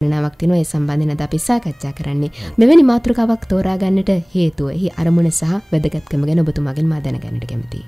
නවක් තිනවා ඒ සම්බන්ධයෙන් අද අපි සාකච්ඡා කරන්නේ. මෙවැනි මාතෘකාවක් තෝරා ගන්නට හේතුව එහි අරමුණ සහ වැදගත්කම ගැන ඔබතුමාගෙන් මා දැනගන්නට කැමතියි.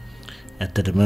ඇත්තටම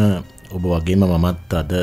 ඔබ වගේම මමත් අද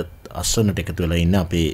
අස්සනට එකතු වෙලා ඉන්න අපේ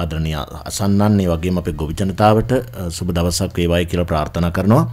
ආදරණීය අසන්නන්නේ වගේම අපේ ගොවි ජනතාවට සුබ දවසක් වේවායි කියලා ප්‍රාර්ථනා කරනවා.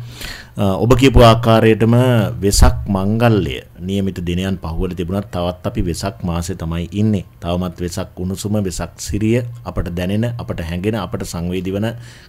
ඔබ කියපු ආකාරයටම වෙසක් මංගල්‍ය නියමිත දිනයන් පහුවල තිබුණත් තවත් අපි වෙසක් මාසේ තමයි ඉන්නේ. තවමත් වෙසක් උණුසුම වෙසක් සිරිය අපට දැනෙන අපට හැඟෙන අපට සංවේදී වන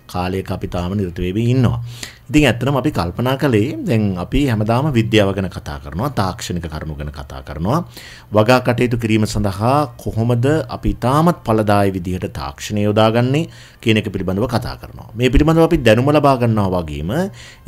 කාලයක අපි තාම නිරත වෙවි ඉන්නවා. ඉතින් ඇත්තටම අපි කල්පනා කළේ දැන් අපි හැමදාම විද්‍යාව ගැන කතා කරනවා තාක්ෂණික කරුණු ගැන කතා කරනවා වගා කටයුතු කිරීම සඳහා කොහොමද අපි තාමත් ඵලදායී විදිහට තාක්ෂණය යොදාගන්නේ කියන එක පිළිබඳව කතා කරනවා. මේ පිළිබඳව අපි දැනුම ලබා ගන්නවා වගේම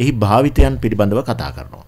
එහි භාවිතයන් පිළිබඳව කතා කරනවා.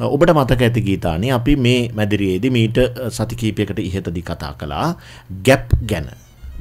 ඔබට මතක ඇති ගීතානේ අපි මේ මැදිරියේදී මීට සති කිහිපයකට ඉහතදී කතා කළා ගැප් ගැන.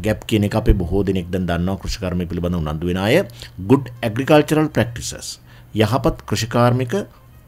ගැප් කියන එක අපේ බොහෝ දෙනෙක් දැන් දන්නවා කෘෂිකර්මය පිළිබඳව උනන්දු වෙන අය good agricultural practices යහපත් කෘෂිකාර්මික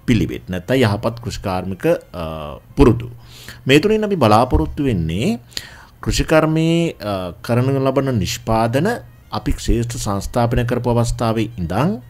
පිළිවෙත් නැත්නම් යහපත් කෘෂිකාර්මික පුරුදු මේ තුලින් අපි බලාපොරොත්තු වෙන්නේ කෘෂිකර්මයේ කරන ලබන නිෂ්පාදන අපි ශ්‍රේෂ්ඨ සංස්ථාපනය කරපු අවස්ථාවේ ඉඳන්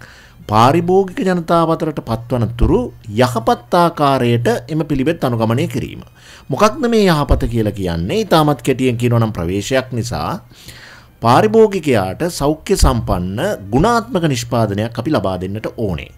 පාරිභෝගික ජනතාව අතරට පත්වන තුරු යහපත් ආකාරයට එම පිළිවෙත් අනුගමනය කිරීම. මොකක්ද මේ යහපත කියලා කියන්නේ? ඊටමත් කෙටියෙන් කියනවා නම් ප්‍රවේශයක් නිසා පාරිභෝගිකයාට සෞඛ්‍ය සම්පන්න ගුණාත්මක නිෂ්පාදනයක් අපි ලබා දෙන්නට ඕනේ.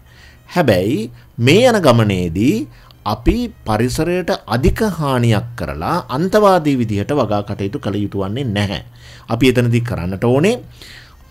හැබැයි මේ යන ගමනේදී අපි පරිසරයට අධික හානියක් කරලා අන්තවාදී විදිහට වගා කටයුතු කළ යුතු වන්නේ නැහැ. අපි එතනදී කරන්නට ඕනේ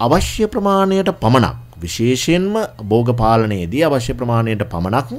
අවශ්‍ය ප්‍රමාණයට පමණක් විශේෂයෙන්ම භෝග පාලනයේදී අවශ්‍ය ප්‍රමාණයට පමණක්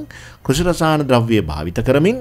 කෘෂි රසායන ද්‍රව්‍ය භාවිත කරමින්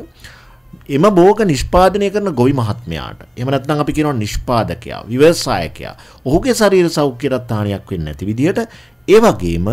එම බෝග නිෂ්පාදනය කරන ගොවි මහත්මයාට එම නැත්නම් අපි කියනවා නිෂ්පාදකයා ව්‍යවසායකයා ඔහුගේ ශරීර සෞඛ්‍යයට හානියක් වෙන්නේ නැති විදිහට ඒ වගේම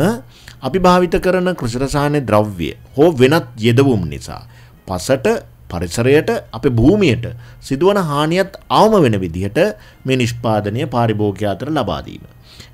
අපි භාවිත කරන කෘෂි රසායන ද්‍රව්‍ය හෝ වෙනත් යෙදවුම් නිසා පසට පරිසරයට අපේ භූමියට සිදුවන හානියත් අවම වෙන විදිහට මේ නිෂ්පාදනය පාරිභෝගිකයා අතර ලබා දීම.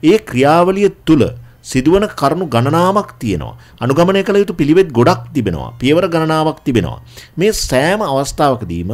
ඒ ක්‍රියාවලිය තුල සිදුවන කරුණු ගණනාවක් තියෙනවා. අනුගමනය කළ යුතු පිළිවෙත් ගොඩක් තිබෙනවා. පියවර ගණනාවක් තිබෙනවා. මේ සෑම අවස්ථාවකදීම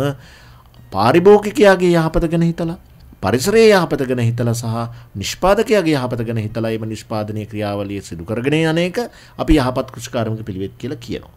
පාරිභෝගිකයාගේ යහපත ගැන හිතලා පරිසරයේ යහපත ගැන හිතලා සහ නිෂ්පාදකයාගේ යහපත ගැන හිතලා එම නිෂ්පාදනීය ක්‍රියාවලිය සිදු කරගෙන යන එක අපි යහපත් කෘෂිකාර්මික පිළිවෙත් කියලා කියනවා.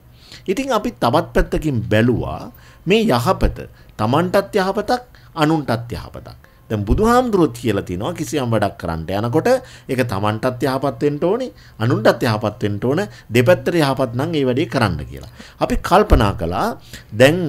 ඉතින් අපි තවත් පැත්තකින් බැලුවා මේ යහපත Tamanටත් යහපතක් අනුන්ටත් යහපතක්. දැන් බුදුහාමුදුරුවෝ කියලා තිනවා කිසියම් වැඩක් කරන්න යනකොට ඒක Tamanටත් යහපත් වෙන්න ඕනේ අනුන්ටත් යහපත් වෙන්න ඕන දෙපැත්තට යහපත් නම් ඒ වැඩේ කරන්න කියලා. අපි කල්පනා කළා දැන්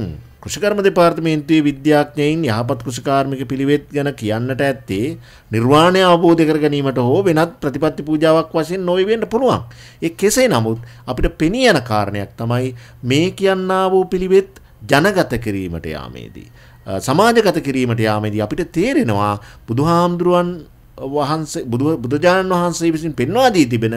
කෘෂිකර්ම දෙපාර්තමේන්තුවේ විද්‍යාඥයින් යහපත් කෘෂිකාර්මික පිළිවෙත් ගැන කියන්නට ඇත්තේ නිර්වාණය අවබෝධ කර ගැනීමට හෝ වෙනත් ප්‍රතිපත්ති පූජාවක් වශයෙන් නොවේ වෙන්න පුළුවන්. ඒ කෙසේ නමුත් අපිට පෙනී යන කාරණයක් තමයි මේ කියන්නා වූ පිළිවෙත් ජනගත කිරීමට යාමේදී සමාජගත කිරීමට යාමේදී අපිට තේරෙනවා බුදුහාමුදුරුවන් වහන්සේ බුදුජාණන් වහන්සේ විසින් පෙන්වා දී තිබෙන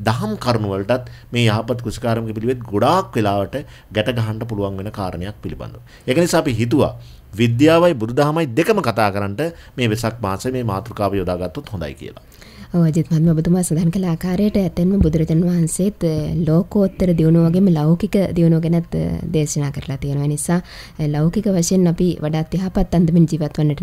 දහම් කරුණු වලටත් මේ යහපත් කුසකාරමික පිළිවෙත් ගොඩාක් වෙලාවට ගැට ගහන්න පුළුවන් වෙන කාරණයක් පිළිබඳව. ඒක නිසා අපි හිතුවා විද්‍යාවයි බුදුදහමයි දෙකම කතා කරන්නට මේ වෙසක් මාසයේ මේ මාතෘකාව යොදාගත්තොත් හොඳයි කියලා. අජිත් මහත්ම ඔබතුමා සඳහන් කළ ආකාරයට ඇතැන්ම බුදුරජාණන් වහන්සේත් ලෝකෝත්තර දියුණුව වගේම ලෞකික දියුණුව ගැනත් දේශනා කරලා තියෙනවා. නිසා ලෞකික වශයෙන් අපි වඩාත් යහපත් අන්දමින් ජීවත් වන්නට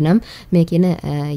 නම් මේ කියන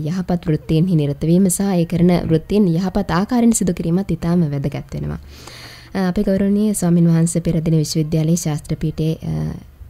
යහපත් වෘත්තීන්හි නිරත වීම සහ ඒ කරන වෘත්තීන් යහපත් ආකාරයෙන් සිදු කිරීමත් ඉතාම වැදගත් වෙනවා. අපේ ගෞරවනීය ස්වාමින් වහන්සේ පෙරදින විශ්වවිද්‍යාලයේ ශාස්ත්‍ර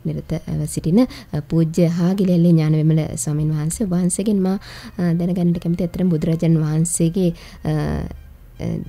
පීඨයේ නිරත සිටින පූජ්‍ය හාගිලෙල්ලේ ඥාන විමල ස්වාමින් වහන්සේ වහන්සේගෙන් මා දැනගන්නට කැමති අතරම බුදුරජාන් වහන්සේගේ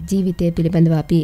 ජීවිතය පිළිබඳව අපි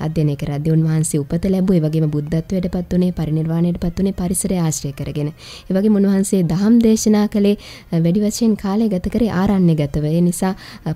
අධ්‍යයනය කරද්දී උන්වහන්සේ උපත ලැබුවේ ඒ වගේම බුද්ධත්වයට පත් වුණේ පරිනිර්වාණයට පත් වුණේ පරිසරය ආශ්‍රය කරගෙන. ඒ වගේම උන්වහන්සේ දහම් දේශනා කළේ වැඩි වශයෙන් කාලය ගත කරේ ආරණ්‍යගතව. ඒ නිසා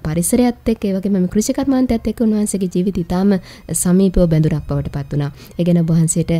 පරිසරයත් එක්ක ඒ වගේම මේ කෘෂි කර්මාන්තයත් එක්ක උන්වහන්සේගේ ජීවිතය ඉතාම සමීපව බැඳුනක් බවට පත් වුණා. ඒ ගැන වහන්සේට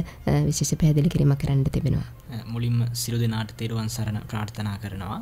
විශේෂ පැහැදිලි කිරීමක් කරන්න තිබෙනවා. මුලින්ම සිරු දෙනාට තෙරුවන් සරණ ප්‍රාර්ථනා කරනවා.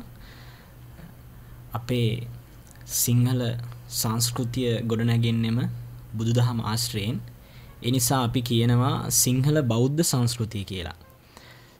අපේ සිංහල සංස්කෘතිය ගොඩනැගෙන්නෙම බුදුදහම ආශ්‍රයෙන් එනිසා අපි කියනවා සිංහල බෞද්ධ සංස්කෘතිය කියලා.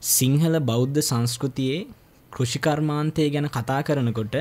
සිංහල බෞද්ධ සංස්කෘතියේ කෘෂිකර්මාන්තය ගැන කතා කරනකොට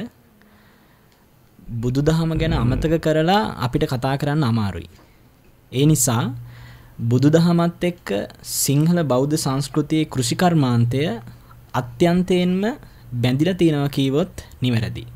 බුදුදහම ගැන අමතක කරලා අපිට කතා කරන්න අමාරුයි. ඒ නිසා බුදුදහමත් එක්ක සිංහල බෞද්ධ සංස්කෘතියේ කෘෂිකර්මාන්තය අත්‍යන්තයෙන්ම බැඳිලා තියෙනවා කීවොත් නිවැරදි.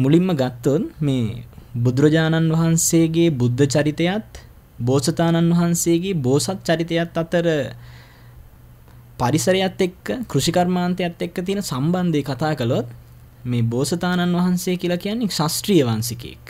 මුලින්ම ගත්තොත් මේ බුදුරජාණන් වහන්සේගේ බුද්ධ චරිතයත් බෝසතාණන් වහන්සේගේ බෝසත් චරිතයත් අතර පරිසරයත් එක්ක කෘෂිකර්මාන්තයත් එක්ක තියෙන සම්බන්ධය කතා කළොත් මේ බෝසතාණන් වහන්සේ කියලා කියන්නේ ශාස්ත්‍රීය වංශිකයෙක්.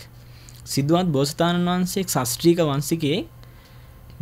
සිදුවත් බෝසතාණන් වහන්සේ ශාස්ත්‍රීක වංශිකයෙක්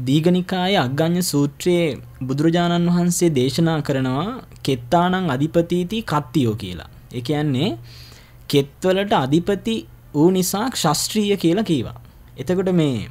දීඝනිකායේ අග්ගඤ්ඤ සූත්‍රයේ බුදුරජාණන් වහන්සේ දේශනා කරනවා කෙත්තානං අධිපතිති කත්තියෝ කියලා. ඒ කියන්නේ කෙත්වලට අධිපති වූ නිසා ශාස්ත්‍රීය කියලා කීවා. එතකොට මේ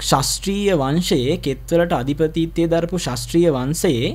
ශාස්ත්‍රීය වංශයේ කෙත්වලට අධිපතිත්වය දරපු ශාස්ත්‍රීය වංශයේ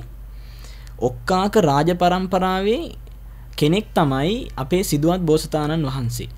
ඔක්කාක රාජ පරම්පරාවේ කෙනෙක් තමයි අපේ සිදුවත් බෝසතාණන් වහන්සේ.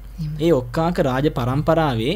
ඒ ඔක්කාක රාජ පරම්පරාවේ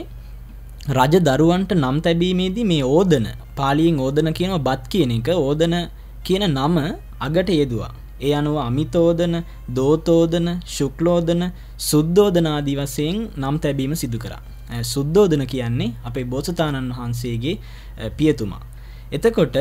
රජ දරුවන්ට නම් තැබීමේදී මේ ඕදන පාලියෙන් ඕදන කියනව බත් කියන එක ඕදන කියන නම අගට යෙදවා. ඒ අනුව අමිතෝදන දෝතෝදන ශුක්ලෝදන සුද්ධෝදනාදී වසයෙන් නම් තැබීම සිදු කරා. සුද්ධෝදන කියන්නේ අපේ බෝසතාණන් වහන්සේගේ පියතුමා. එතකොට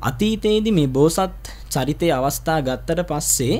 අතීතයේදී මේ බෝසත් චරිතය අවස්ථා ගත්තට පස්සේ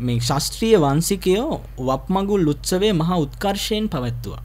මේ ශාස්ත්‍රීය වංශිකයෝ වප්මගුල් උත්සවය මහා උත්කර්ෂයෙන් පැවැත්තුවා.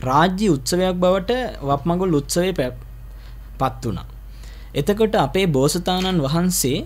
රාජ්‍ය උත්සවයක් බවට වප්මගුල් උත්සවය පත් වුණා. එතකොට අපේ බෝසතාණන් වහන්සේ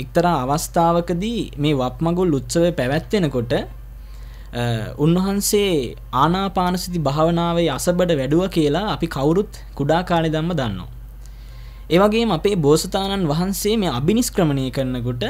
එක්තරා අවස්ථාවකදී මේ වප්මගුල් උත්සවය පැවැත්වෙනකොට උන්වහන්සේ ආනාපානසති භාවනාවේ අසබඩ වැඩුව කියලා අපි කවුරුත් කුඩා කාලේ දම්ම දන්නවා. ඒ වගේම අපේ බෝසතාණන් වහන්සේ මේ අබිනිෂ්ක්‍රමණය කරනකොට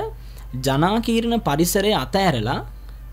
ජනාකීර්ණ පරිසරය අතෑරලා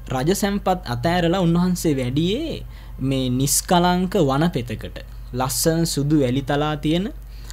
රජ සැම්පත් අතෑරලා උන්වහන්සේ වැඩියේ මේ නිස්කලංක වනපෙතකට ලස්සන සුදු වැලිතලා තියෙන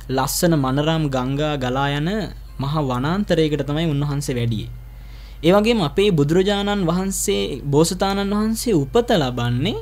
ලස්සන මනරම් ගංගා ගලා යන මහා වනාන්තරයකට තමයි උන්වහන්සේ වැඩියේ. ඒ වගේම අපේ බුදුරජාණන් වහන්සේ බෝසතාණන් වහන්සේ උපත ලබන්නේ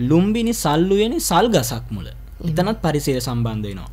ලුම්බිනි සල්ලුවෙනි සල් ගසක් මුල. එතනත් පරිසර සම්බන්ධ වෙනවා.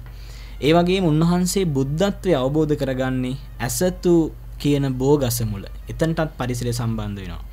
ඒ වගේම උන්වහන්සේ බුද්ධත්වය අවබෝධ කරගන්නේ ඇසතු කියන බෝගස මුල. එතනටත් පරිසරය සම්බන්ධ වෙනවා.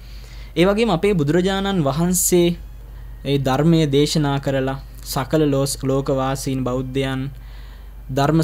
ඒ වගේම අපේ බුදුරජාණන් වහන්සේ ඒ ධර්මය දේශනා කරලා සකල ලෝකවාසීන් බෞද්ධයන් ධර්ම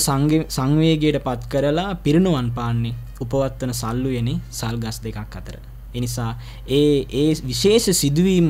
සංවේගයට පත් කරලා පිරිනුවන් පාන්නේ උපවත්වන සල්ලුයනි සල්ගස් දෙකක් අතර. එනිසා ඒ ඒ විශේෂ සිදුවීම්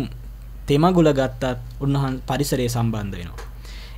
තෙමගුල ගත්තත් උන්වහන් පරිසරය සම්බන්ධ වෙනවා.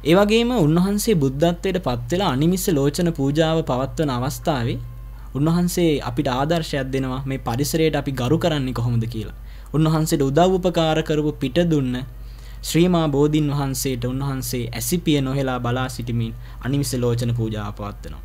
ඒ වගේම උන්වහන්සේ බුද්ධත්වයට පත් වෙලා අනිමිස්ස ලෝචන පූජාව පවත්වන අවස්ථාවේ උන්වහන්සේ අපිට ආදර්ශයක් දෙනවා මේ පරිසරයට අපි ගරු කරන්නේ කොහොමද කියලා. උන්වහන්සේට උදව් උපකාර කරපු පිට දුන්න ශ්‍රීමා බෝධීන් වහන්සේට උන්වහන්සේ ඇසිපිය නොහෙලා බලා සිටිමින් අනිමිස ලෝචන පූජාව පවත්වනවා.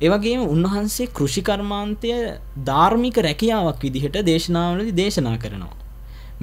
ඒ වගේම උන්වහන්සේ කෘෂිකර්මාන්තය ධාර්මික රැකියාවක් විදිහට දේශනාවලදී දේශනා කරනවා.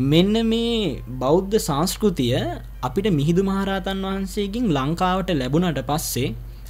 මෙන්න මේ බෞද්ධ සංස්කෘතිය අපිට මිහිඳු මහරහතන් වහන්සේගෙන් ලංකාවට ලැබුණට පස්සේ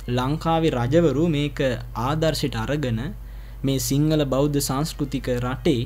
ලංකාවේ රජවරු මේක ආදර්ශයට අරගෙන මේ සිංහල බෞද්ධ සංස්කෘතික රටේ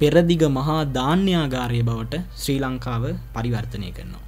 පෙරදිග මහා ධාන්‍යාගාරය බවට ශ්‍රී ලංකාව පරිවර්තනය කරනවා.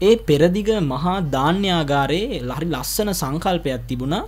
ඒ පෙරදිග මහා ධාන්‍යාගාරයේ ලහරි ලස්සන සංකල්පයක් තිබුණා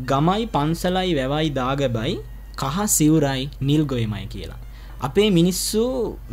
ගමයි පන්සලයි වැවයි දාගබයි කහ සිවුරයි නිල් ගොයමයි කියලා. අපේ මිනිස්සු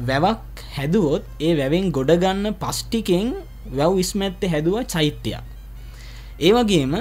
වැවක් හැදුවොත් ඒ වැවෙන් ගොඩගන්න පස්ටිකෙන් වැව් විස්මැත්තේ හැදුව චෛත්‍යයක්. ඒ වගේම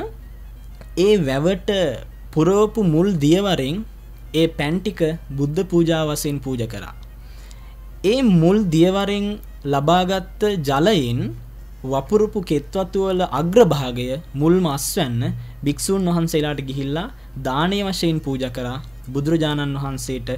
ඒ වැවට පුරවපු මුල් දියවරෙන් ඒ පැන්ටික බුද්ධ පූජා වසයෙන් පූජ කරා. ඒ මුල් දියවරෙන් ලබාගත්ත ජලයෙන් වපුරපු කෙත්වත්තුවල අග්‍රභාගය මුල්ම අස්වැන්න භික්‍ෂූන් වහන්සේලාට ගිහිල්ලා දානය වශයෙන් පූජ කරා බුදුරජාණන් වහන්සේට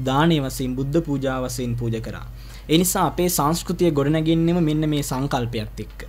දානය වසයෙන් බුද්ධ පූජා වසයෙන් පූජ කරා. එනිසා අපේ සංස්කෘතිය ගොඩනැගෙන්නෙම මෙන්න මේ සංකල්පයක් එක්ක.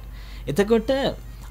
එතකොට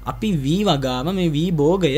අපි වී වගාම මේ වී බෝගය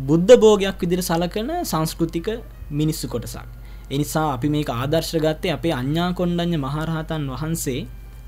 බුද්ධ බෝගයක් විදිර සලකන සංස්කෘතික මිනිස්සු කොටසක්. එනිසා අපි මේක ආදර්ශ ගත්තේ අපේ අඥ්ඥා කොණ්ඩඥ මහරහතන් වහන්සේ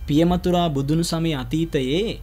පියමතුරා බුදුනු සමය අතීතයේ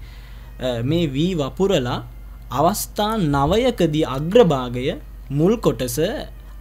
මේ වී වපුරලා අවස්ථා නවයකදී අග්‍රභාගය මුල් කොටස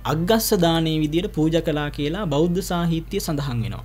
අග්ගස්සදානය විදියට පූජ කලා කියලා බෞද්ධ සාහිත්‍යය සඳහන් වෙනවා.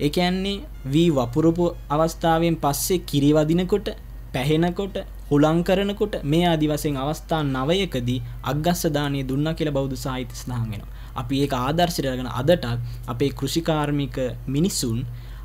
එකන්නේ වී වපුරපු අවස්ථාවෙන් පස්සේ කිරිවදිනකොට පැහෙනකොට හුළං කරනකොට මේ අදිවසෙන් අවස්ථා නවයකදී අග්ගස්සදානය දුන්න කියලා බෞද්ධ සාහිත්‍ය සඳහන් වෙනවා. අපි ඒක ආදර්ශයට අරගෙන අදටත් අපේ කෘෂිකාර්මික මිනිසුන්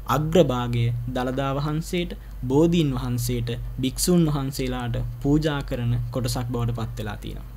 අග්‍රභාගය දළදා වහන්සේට බෝධීන් වහන්සේට භික්‍ෂූන් වහන්සේලාට පූජා කරන කොටසක් බවට පත් වෙලා තියෙනවා.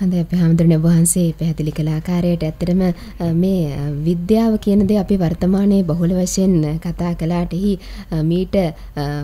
හඳ අප හාමුදුරන වහන්සේ පැහැදිලි කළ ආකාරයට ඇත්තටම මේ විද්‍යාව කියන දේ අපි වර්තමානයේ බහුල වශයෙන් කතා කළාට එහි මීට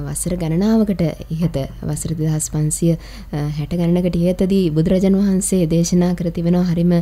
වසර ගණනාවකට ඉහත වසර 2560 ගණනකට ඉහතදී බුදුරජාණන් වහන්සේ දේශනා කර තිබෙනවා හරිම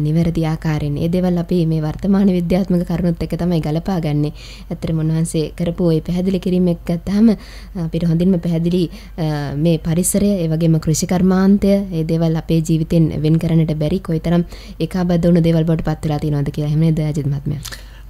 නිවැරදි ආකාරයෙන්. ඒ දේවල් අපි මේ වර්තමාන විද්‍යාත්මක කරුණුත් එක්ක තමයි ගලපා ගන්නෙ. ඇත්තටම උන්වහන්සේ කරපු ওই පැහැදිලි කිරීම එක්ක ගත්තාම අපිට හොඳින්ම පැහැදිලි මේ පරිසරය ඒ වගේම කෘෂි කර්මාන්තය ඒ දේවල් අපේ ජීවිතෙන් අපෙන් වෙන් කරන්නට බැරි කොයිතරම් ඒකාබද්ධ වුණු දේවල් බවට පත් වෙලා තියෙනවද කියලා අජිත් මහත්මයා?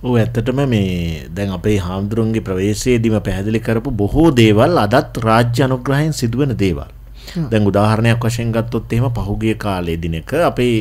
ඔව් ඇත්තටම මේ දැන් අපේ හාමුදුරන්ගේ ප්‍රවේශයේදීම පැහැදිලි කරපු බොහෝ දේවල් අදත් රාජ්‍ය අනුග්‍රහයෙන් සිදුවෙන දේවල්. දැන් උදාහරණයක් වශයෙන් ගත්තොත් එහෙම පහුගිය කාලේ දිනක අපේ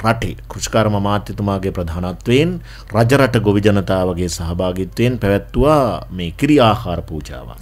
රටේ කෘෂිකාර්ම අමාත්‍යතුමාගේ ප්‍රධානත්වයෙන් රජරට ගොවි ජනතාවගේ සහභාගිත්වයෙන් පැවැත්වුවා මේ කිරි ආහාර පූජාවක්.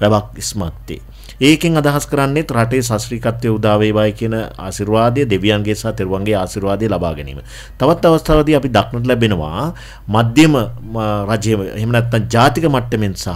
වැවක් ඉස්මත්තේ. ඒකෙන් අදහස් කරන්නේ රටේ ශාස්ත්‍රීයත්වයේ උදා වේවායි කියන ආශිර්වාදය දෙවියන්ගේ සහ තෙරුවන්ගේ ආශිර්වාදය ලබා ගැනීම. තවත් අවස්ථාවකදී අපි දක්නට ලැබෙනවා මධ්‍යම රජයේ එහෙම නැත්නම් ජාතික මට්ටමින් සහ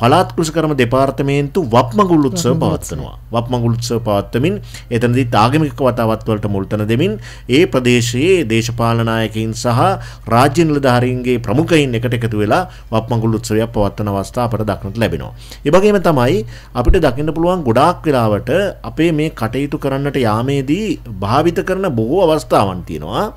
පළාත් කෘෂිකර්ම දෙපාර්තමේන්තු වප්මගුල් උත්සව පවත්වනවා. වප්මගුල් උත්සව පවත්වමින් එතනදී ආගමික වතාවත් වලට මුල්තැන දෙමින් ඒ ප්‍රදේශයේ දේශපාලන නායකයින් සහ රාජ්‍ය නිලධාරීන්ගේ ප්‍රමුඛයින් එකට එකතු වෙලා වප්මගුල් උත්සවයක් පවත්වන අවස්ථා අපට දක්නට ලැබෙනවා. ඒ වගේම තමයි අපිට දකින්න වෙන්න පුළුවන් ගොඩාක් වෙලාවට අපේ මේ කටයුතු කරන්නට යාමේදී භාවිත කරන බොහෝ අවස්ථාවන් තියෙනවා.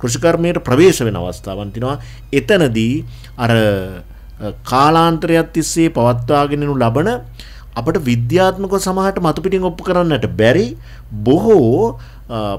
කෘෂිකර්මයට ප්‍රවේශ වෙන අවස්ථාවන් තියෙනවා. එතනදී අර කාලාන්තරයක් තිස්සේ පවත්වාගෙනනු ලබන අපට විද්‍යාත්මක සමහට මතු පිටින් ඔප්පු කරන්නට බැරි බොහෝ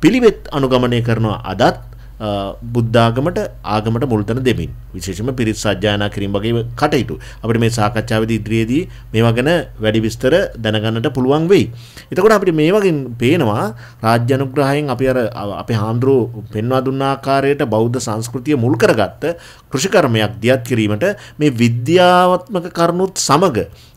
පිළිවෙත් අනුගමනය කරනවා. අදත් බුද්ධාගමට ආගමට මුල්තන දෙමින් විශේෂම පිරිත් සජ්ජායනා කිරීම වගේ කටයුතු අපිට මේ සාකච්ඡාවේදී ඉදිරියේදී මේවා ගැන වැඩි විස්තර දැනගන්නට පුළුවන් වෙයි. එතකොට අපිට මේ වගේ පේනවා රාජ්‍ය අනුග්‍රහයෙන් අපි අර අපේ හාමුදුරුවෝ පෙන්වා දුන්න ආකාරයට බෞද්ධ සංස්කෘතිය මුල් කරගත්ත කෘෂිකර්මයක් දියත් කිරීමට මේ විද්‍යාත්මක කරුණුත් සමග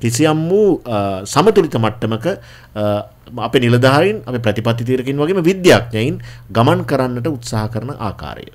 කිසියම් වූ සමතුලිත මට්ටමක අප නිලධාරීන් අප ප්‍රතිපත්ති තීරකින් වගේම විද්‍යාඥයින් ගමන් කරන්නට උත්සාහ කරන ආකාරය.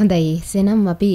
හොඳයි සෙනම් අපි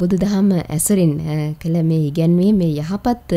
බුදු දහම ඇසුරින් කළ මේ ඉගැන්වීම මේ යහපත්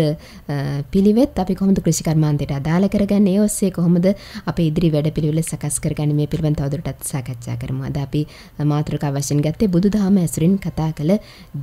පිළිවෙත් අපි කොහොමද කෘෂිකර්මාන්තයට අදාළ කරගන්නේ ඒ ඔස්සේ කොහොමද අපේ ඉදිරි වැඩපිළිවෙල සකස් කරගන්නේ මේ පිළිබඳව තවදුරටත් සාකච්ඡා කරමු. අද අපි මාතෘකාව වශයෙන් ගත්තේ බුදු දහම ඇසුරින් කතා කළ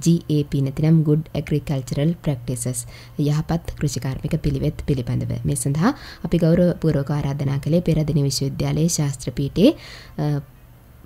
GAP නැතිනම් Good Agricultural Practices යහපත් කෘෂිකාර්මික පිළිවෙත් පිළිබඳව. මේ සඳහා අපි ගෞරවපූර්වක ආරාධනා කළේ පෙරදින විශ්වවිද්‍යාලයේ ශාස්ත්‍ර පීඨයේ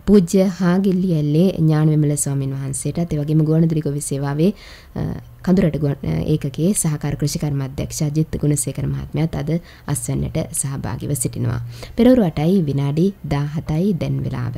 පූජ්‍ය හාගිල්ලි ඇල්ලේ ඥාන විමල ස්වාමීන් වහන්සේටත් ඒ වගේම ගුවන්විදුලි ගොවි සේවාවේ කඳුරට ඒකකේ සහකාර කෘෂිකර්ම අධ්‍යක්ෂ අජිත් ගුණසේකර මහත්මයාත් අද අස්වැන්නට සහභාගීව සිටිනවා. පෙරවරු 8යි විනාඩි 17යි දැන් වෙලාව.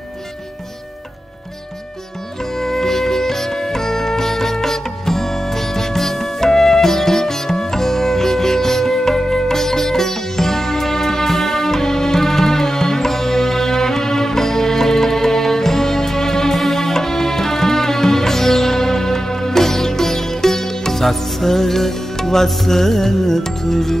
වසනතුරු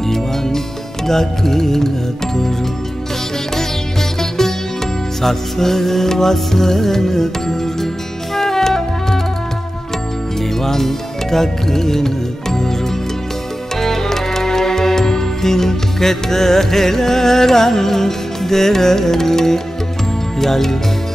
නිවන් දකිනතුරු සසර වසනතුරු නිවන් දකිනතුරු තින්කෙත හෙලරන් දෙරනේ යල්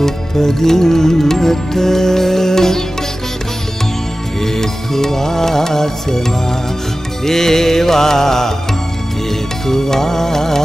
උපදින්නට හේතුවාසනා වේවා හේතුවාසනා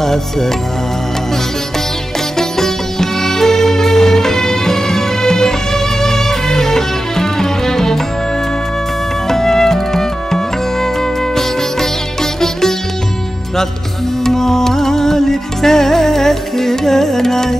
රත්මාලි සැකිරණයි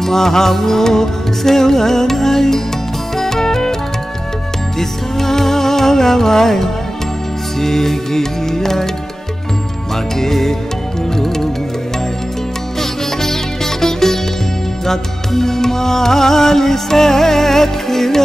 මහවෝ සෙවනයි දිසාවවයි සීගිරියයි මගේ පුළුමයයි රත්නමාලි සැකිරණයි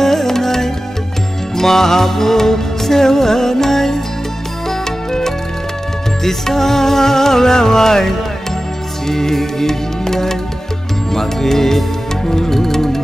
මහබෝ සෙවනයි දිසාවවයි සීගිරියයි මගේ පුළුමයයි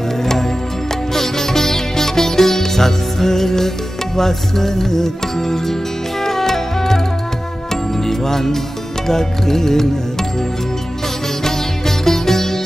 වසනතුරු නිවන් දකිනතුරු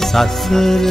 සසර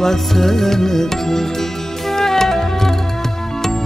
වසනතුරු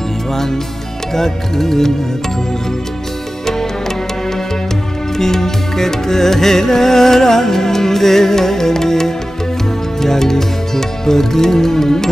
නිවන් දකිනතුරු පින්කෙත හෙලරන්දරනේ යළි උපදින්නත.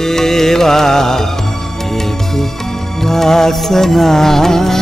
දේවා හේතු වාසනා.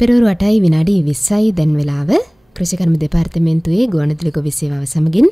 පෙරවරු 8යි විනාඩි 20යි දැන් වෙලාව. කෘෂිකර්ම දෙපාර්තමේන්තුවේ ගුවන්විදුලි ගොවිසේවාව සමගින්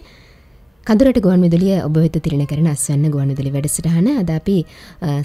කඳුරට ගුවන්විදුලිය ඔබ වෙත තිරණ කරන අස්වැන්න ගුවන්විදුලි වැඩසටහන අද අපි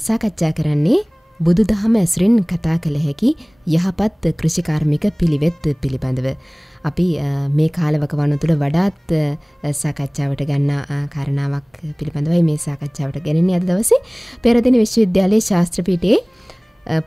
සාකච්ඡා කරන්නේ බුදුදහම ඇසුරින් කතා කළ හැකි යහපත් කෘෂිකාර්මික පිළිවෙත් පිළිබඳව. අපි මේ කාලවක වනු තුළ වඩාත් සාකච්ඡාවට ගන්න කාරණාවක් පිළිබඳවයි මේ සාකච්ඡාවට ගැනන්නේ අද දවසේ පෙරදින විශ්වවිද්‍යාලයේ ශාස්ත්‍රපීටයේ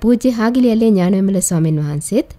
පූජ්‍ය හාගිලියල්ලේ ඥානවිමල ස්වාමීන් වහන්සේත්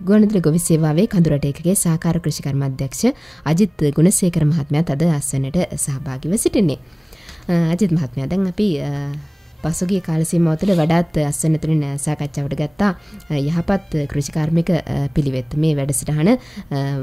ගුවන්විදුලි ගොවි සේවාවේ කඳුරට ඒකගේ සහකාර කෘෂිකර්ම අධ්‍යක්ෂ අජිත් ගුණසේකර මහත්මයාත් අද අස්වැන්නට සහභාගිව සිටින්නේ. අජිත් මහත්මයා දැන් අපි පසුගිය කාලසීමාව තුළ වඩාත් අස්වැන්න තුළින් සාකච්ඡාවට ගත්තා යහපත් කෘෂිකාර්මික පිළිවෙත් මේ වැඩසටහන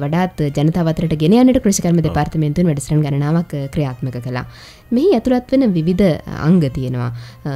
වඩාත් ජනතාව අතරට ගෙන යන්නට කෘෂිකර්ම දෙපාර්තමේන්තුවෙන් වැඩසටහන් ගණනාවක් ක්‍රියාත්මක කළා. මෙහි ඇතුළත් වෙන විවිධ අංග තියෙනවා.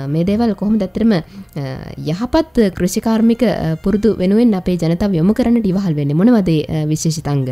මේ දේවල් කොහොමද ඇත්තටම යහපත් කෘෂිකාර්මික පුරුදු වෙනුවෙන් අපේ ජනතාව යොමු කරන්නට ඉවහල් වෙන්නේ මොනවද විශේෂිත අංග?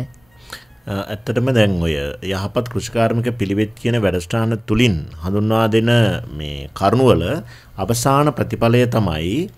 ඇත්තටම දැන් ඔය යහපත් කෘෂිකාර්මික පිළිවෙත් කියන වැඩස්ථාන තුළින් හඳුන්වා දෙන මේ කරුණුවල අවසාන ප්‍රතිඵලය තමයි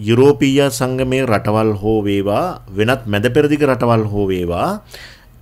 යුරෝපීය සංගමේ රටවල් හෝ වේවා වෙනත් මැද පෙරදිග රටවල් හෝ වේවා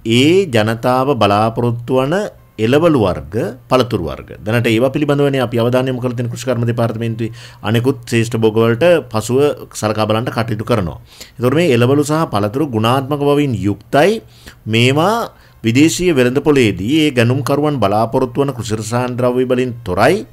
ඒ ජනතාව බලාපොරොත්තු වන එළවලු වර්ග පළතුරු වර්ග දැනට ඒවා පිළිබඳවනේ අපි අවධානය යොමු කරලා තියෙන කෘෂිකර්ම දෙපාර්තමේන්තුවේ අනෙකුත් ශ්‍රේෂ්ඨ භෝග වලට පසුව සලකා බලන්න කටයුතු කරනවා. ඒතකොට මේ එළවලු සහ පළතුරු ගුණාත්මක බවින් යුක්තයි මේවා විදේශීය වෙළඳපොලේදී ඒ ගනුම්කරුවන් බලාපොරොත්තු වන කෘෂි රසායන ද්‍රව්‍ය වලින් තොරයි.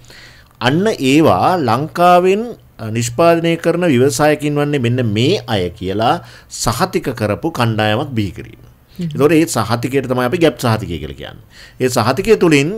අන්න ඒවා ලංකාවෙන් නිෂ්පාදනය කරන ව්‍යවසායකින් වන්නේ මෙන්න මේ අය කියලා සහතික කරපු කණ්ඩායමක් බිහි කිරීම. එතකොට ඒ සහතිකයට තමයි අපි ගැප් සහතිකය කියලා කියන්නේ. ඒ සහතිකය තුලින්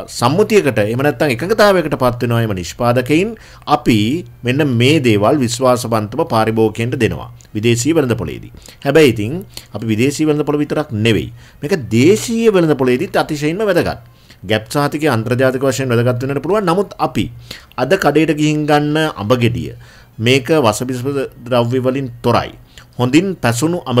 සම්මුතියකට එහෙම නැත්නම් එකඟතාවයකට පත් වෙනවා එම නිෂ්පාදකයින් අපි මෙන්න මේ දේවල් විශ්වාසවන්තව පාරිභෝගිකයන්ට දෙනවා. විදේශීය වෙළඳපොළේදී. හැබැයි ඉතින් අපි විදේශීය වෙළඳපොළ විතරක් නෙවෙයි. මේක දේශීය වෙළඳපොළේදීත් අතිශයින්ම වැදගත්. ගැප් සහතිකය අන්තර්ජාතික වශයෙන් වැදගත් වෙන්නට පුළුවන්. නමුත් අපි අද කඩේට ගිහින් ගන්න අඹ ගෙඩිය මේක වසබිස ද්‍රව්‍ය වලින් තොරයි. හොඳින් පැසුණු අඹ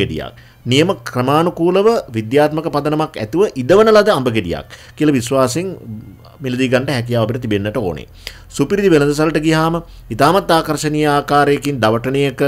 ගෙඩියක්. නියම ක්‍රමානුකූලව විද්‍යාත්මක පදනමක් ඇතුව ඉදවන ලද අඹ ගෙඩියක් කියලා විශ්වාසයෙන් මිලදී ගන්නට හැකියාව අපිට තිබෙන්නට ඕනේ. සුපිරිදි වෙළඳසලට ගියාම ඉතාමත් ආකර්ශනීය ආකාරයකින් දවටණයක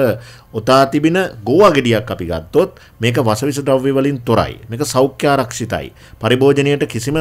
ඔතා තිබෙන ගෝවා ගෙඩියක් අපි ගත්තොත් මේක වසවිස ද්‍රව්‍ය වලින් තොරයි. මේක සෞඛ්‍ය ආරක්ෂිතයි. පරිභෝජනයට කිසිම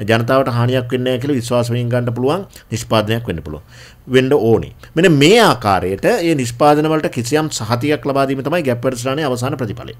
ජනතාවට හානියක් වෙන්නේ නැහැ කියලා විශ්වාස වෙමින් ගන්න පුළුවන් නිෂ්පාදනයක් වෙන්න පුළුවන්. වෙන්න ඕනේ. මෙන්න මේ ආකාරයට මේ නිෂ්පාදන වලට කිසියම් සහතියක් ලබා දීම තමයි ගැප් වැඩසටහනේ අවසාන ප්‍රතිඵලය.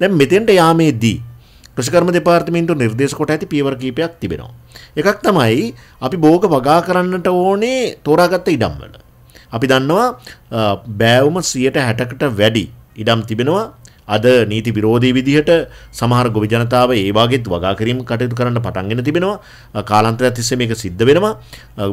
දැන් මෙතෙන්ට යාමේදී කෘෂිකර්ම දෙපාර්තමේන්තුව නිර්දේශ කොට ඇති පියවර කීපයක් තිබෙනවා. එකක් තමයි අපි භෝග වගා කරන්නට ඕනේ තෝරාගත්ත ඉඩම් වල. අපි දන්නවා බෑවුම 160කට වැඩි ඉඩම් තිබෙනවා අද නීති විරෝධී විදිහට සමහර ගොවි ජනතාව ඒ වගේත් වගා කිරීම කටයුතු කරන්න පටන්ගෙන තිබෙනවා කාලාන්තරයක් තිස්සේ මේක සිද්ධ වෙනවා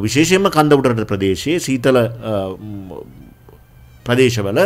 විශේෂයෙන්ම කන්ද උඩරට ප්‍රදේශයේ සීතල ප්‍රදේශවල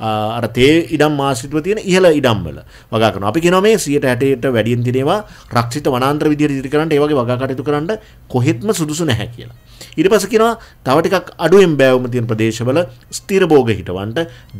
අර තේ ඉඩම් ආශ්‍රිතව තියෙන ඉහළ ඉඩම්වල වගා කරනවා. අපි කියනවා මේ 160ට වැඩියෙන් තියෙනවා රක්ෂිත වනාන්තර විදියට ඉදිරි කරන්න ඒ වගේ වගා කටයුතු කරන්න කොහෙත්ම සුදුසු නැහැ කියලා. ඊට පස්සේ කියනවා තව ටිකක් අඩුවෙන් බෑවුම තියෙන ප්‍රදේශවල ස්ථිර භෝග හිටවන්න,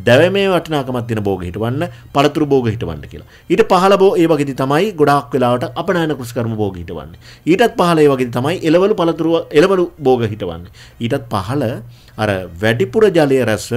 දැවමේ වටිනාකමක් තියෙන භෝග හිටවන්න, පළතුරු භෝග හිටවන්න කියලා. ඊට පහළ බෝ ඒ වගේදී තමයි ගොඩාක් වෙලාවට අපනයන කෘෂිකර්ම භෝග හිටවන්නේ. ඊටත් පහළ ඒ වගේදී තමයි එළවලු පළතුරු එළවලු භෝග හිටවන්නේ. ඊටත් පහළ අර වැඩිපුර ජලය රැස්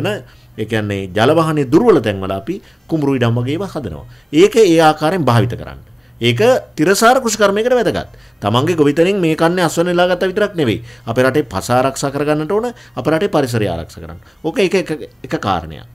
වෙන ඒ කියන්නේ ජල වාහනේ දුර්වල තැන්වල අපි කුඹුරු ඉඩම් වගේ ඒවා හදනවා. ඒක ඒ ආකාරයෙන් භාවිත කරන්න. ඒක තිරසාර කෘෂිකර්මයකට වැදගත්. තමන්ගේ ගොවිතැනින් මේ කන්නේ අස්වැන්න නෙලා ගත්තා විතරක් නෙවෙයි. අපේ රටේ පස ආරක්ෂා කරගන්නට ඕන, අපේ රටේ පරිසරය ආරක්ෂා කරන්න. ඕක එක එක එක කාරණයක්.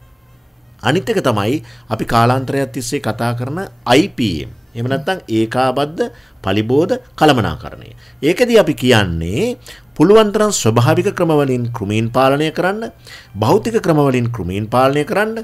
අනිත් එක තමයි අපි කාලාන්තරයක් තිස්සේ කතා කරන IPM එහෙම නැත්නම් ඒකාබද්ධ පලිබෝධ කළමනාකරණය. ඒකදී අපි කියන්නේ පුළුවන් තරම් ස්වභාවික ක්‍රමවලින් කෘමීන් පාලනය කරන්න, භෞතික ක්‍රමවලින් කෘමීන් පාලනය කරන්න,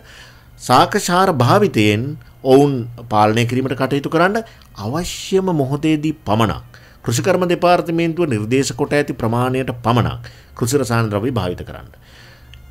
සාකෂාර භාවිතයෙන් ඔවුන් පාලනය කිරීමට කටයුතු කරන්න අවශ්‍යම මොහොතේදී පමණක්. කෘෂිකර්ම දෙපාර්තමේන්තුව නිර්දේශ කොට ඇති ප්‍රමාණයට පමණක් කෘෂි රසායන ද්‍රව්‍ය භාවිත කරන්න.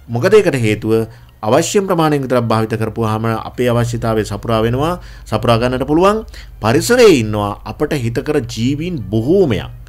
මොකද ඒකට හේතුව අවශ්‍ය ප්‍රමාණයෙන් විතරක් භාවිත කරපුවාම අපේ අවශ්‍යතාවය සපුරා වෙනවා සපුරා ගන්නට පුළුවන්. පරිසරයේ ඉන්නවා අපට හිතකර ජීවීන් බොහෝමයක්.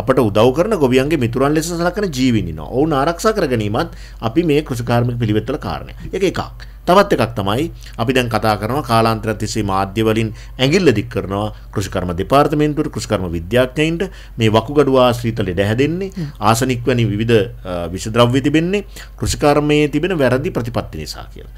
අපට උදව් කරන ගොවියන්ගේ මිතුරන් ලෙස සලකන ජීවීන් ඉන්නවා. ඔවුන් ආරක්ෂා කර ගැනීමත් අපි මේ කෘෂිකාර්මික පිළිවෙත්වල කාරණය. ඒක එකක්. තවත් එකක් තමයි අපි දැන් කතා කරනවා කාලාන්තරය තිස්සේ මාධ්‍ය වලින් ඇඟිල්ල දික් කරනවා කෘෂිකර්ම දෙපාර්තමේන්තුවට කෘෂිකර්ම විද්‍යාඥයින්ට මේ වකුගඩු ආශ්‍රිත ලෙඩ හැදෙන්නේ ආසනික් වැනි විවිධ විෂ ද්‍රව්‍ය තිබෙන්නේ කෘෂිකර්මයේ තිබෙන වැරදි ප්‍රතිපත්ති නිසා කියලා.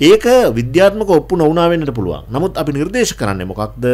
ඒක විද්‍යාත්මක ඔප්පු නොවුනා වෙන්නට පුළුවන්. නමුත් අපි නිර්දේශ කරන්නේ මොකක්ද?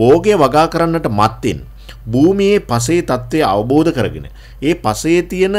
භෝගය වගා කරන්නට මත්තෙන් භූමියේ පසේ තත්ත්වය අවබෝධ කරගෙන ඒ පසේ තියෙන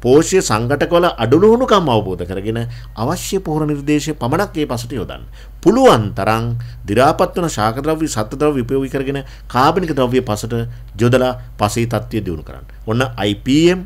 පෝෂ්‍ය සංගටකවල අඩුලුහුණුකම් අවබෝධ කරගෙන අවශ්‍ය පොහොර නිර්දේශය පමණක් ඒ පසට යොදන්න. පුළුවන් තරම් දි รา පත් වන ශාක ද්‍රව්‍ය සත්ත්ව ද්‍රව්‍ය උපයෝගී කරගෙන කාබනික ද්‍රව්‍ය පසට යොදලා පසේ තත්ත්වය දියුණු කරන්න. ඔන්න IPM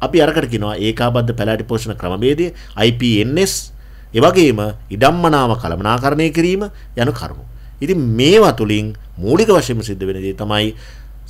අපි අරකට කියනවා ඒකාබද්ධ පැලෑටි පෝෂණ ක්‍රමවේදය IPNS එවැගේම ඉඩම්මනාව කළමනාකරණය කිරීම යන කරුණු. ඉතින් මේවා තුලින් මූලික වශයෙන්ම සිද්ධ වෙන දේ තමයි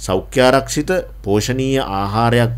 සෞඛ්‍යාරක්ෂිත පෝෂණීය ආහාරයක්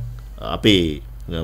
අපේ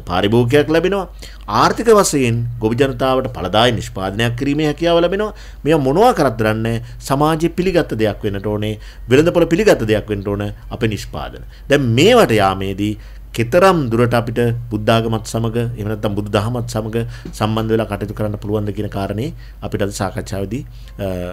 පාරිභෝගයක් ලැබෙනවා. ආර්ථික වශයෙන් ගොවි ජනතාවට පළදායි නිෂ්පාදනයක් කිරීමේ හැකියාව ලැබෙනවා. මෙය මොනවා කරත් දරන්නේ සමාජයේ පිළිගත් දෙයක් වෙන්නට ඕනේ වෙළඳපොළ පිළිගත් දෙයක් වෙන්න ඕන අපේ නිෂ්පාදන. දැන් මේවට යාමේදී කෙතරම් දුරට අපිට බුද්ධාගමත් සමග එහෙම නැත්නම් බුදු දහමත් සමග සම්බන්ධ වෙලා කටයුතු කරන්න පුළුවන්ද කියන කාරණේ අපිට අද සාකච්ඡාවේදී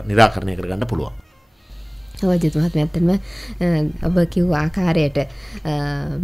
निराකරණය කරගන්න පුළුවන්. ඔජිත මහත්ම ඇත්තම ඔබ කිව් ආකාරයට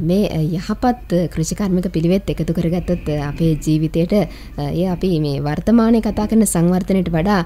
මේ යහපත් කෘෂිකර්මික පිළිවෙත් එකතු කරගත්තොත් අපේ ජීවිතයට ඒ අපි මේ වර්තමානය කතා කරන සංවර්ධනයට වඩා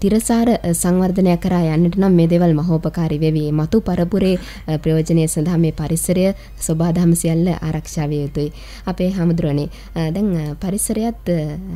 තිරසාර සංවර්ධනයක් කරා යන්නට නම් මේ දේවල් මහෝපකාරී වෙවි. මතු පරපුරේ ප්‍රයෝජනය සඳහා මේ පරිසරය සෝබාදහම සියල්ල ආරක්ෂා විය යුතුයි. අපේ හැමදෙරෝනේ දැන් පරිසරයත්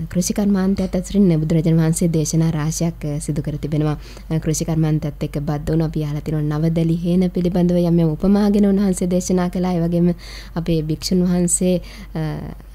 කෘෂිකර්මාන්තයත් අතරින් බුදුරජාණන් වහන්සේ දේශනා රාශියක් සිදු කර තිබෙනවා. කෘෂිකර්මාන්තයත් එක්ක බද්ධ වුණ අපි අහලා තියෙනවා නවදලි හේන පිළිබඳව යම් යම් උපමාගෙන උන්වහන්සේ දේශනා කළා. ඒ වගේම අපේ භික්ෂුන් වහන්සේ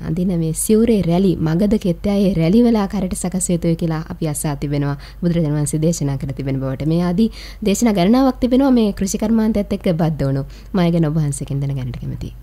අඳින මේ සිවුරේ රැලි මගද කෙත්තෑයේ රැලි වල ආකාරයට සකස් යුතුයි කියලා අපි අසා තිබෙනවා. බුදුරජාණන් වහන්සේ දේශනා කර තිබෙන බවට. මේ ආදී දේශනා ගණනාවක් තිබෙනවා මේ කෘෂිකර්මාන්තයත් එක්ක බද්ධ වුණු. මම ගැන ඔබ වහන්සේකින් දැනගන්නට කැමතියි.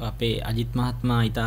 අපේ අජිත් මහත්මයා ඊට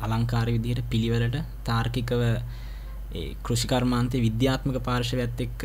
අලංකාර විදිහට පිළිවෙලට තාර්කිකව ඒ කෘෂිකර්මාන්තයේ විද්‍යාත්මක පාර්ශවයත් එක්ක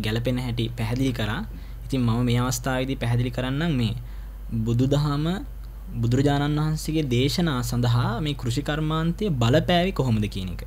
ගැලපෙන හැටි පැහැදිලි කරා. ඉතින් මම මේ අවස්ථාවේදී පැහැදිලි කරන්නම් මේ බුදුදහම බුදුරජාණන් වහන්සේගේ දේශනා සඳහා මේ කෘෂිකර්මාන්තය බලපෑවි කොහොමද කියන එක.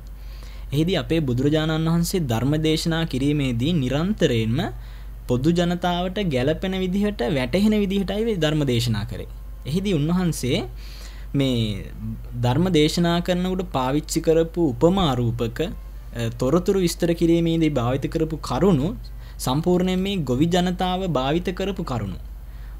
එහිදී අපේ බුදුරජාණන් වහන්සේ ධර්ම දේශනා කිරීමේදී නිරන්තරයෙන්ම පොදු ජනතාවට ගැලපෙන විදිහට වැටහෙන විදිහටයි ධර්ම දේශනා කරේ. එහිදී උන්වහන්සේ මේ ධර්ම දේශනා කරනකොට පාවිච්චි කරපු උපමා රූපක තොරතුරු විස්තර කිරීමේදී භාවිත කරපු කරුණු සම්පූර්ණයෙන් මේ ගොවි ජනතාව භාවිත කරපු කරුණු.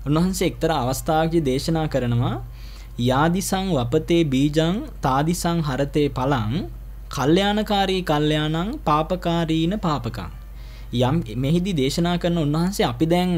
උන්වහන්සේ එක්තරා අවස්ථාවකදී දේශනා කරනවා යාදිසං වපතේ බීජං තාදිසං හරතේ පලං කල්යාණකාරී කල්යාණං පාපකාරීන පාපකං. යම් මෙහිදී දේශනා කරන උන්වහන්සේ අපි දැන්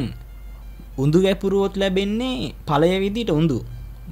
උඳු වැපුරුවොත් ලැබෙන්නේ ඵලය විදිහට උඳු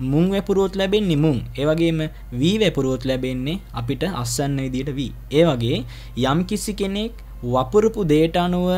මුං වැපුරුවොත් ලැබෙන්නේ මුං. ඒ වගේම වී වැපුරුවොත් ලැබෙන්නේ අපිට අස්සන්න විදිහට වී. ඒ වගේ යම් කිසි කෙනෙක් වපුරපු දේට අනුව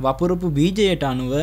වපුරපු බීජයට අනුව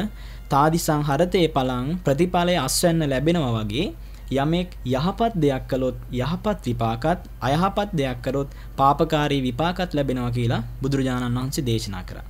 තාදිසං හරතේ පලං ප්‍රතිඵලය අස්වැන්න ලැබෙනවා වගේ යමෙක් යහපත් දෙයක් කළොත් යහපත් විපාකත් අයහපත් දෙයක් කරොත් පාපකාරී විපාකත් ලැබෙනවා කියලා බුදුරජාණන් වහන්සේ දේශනා කරා.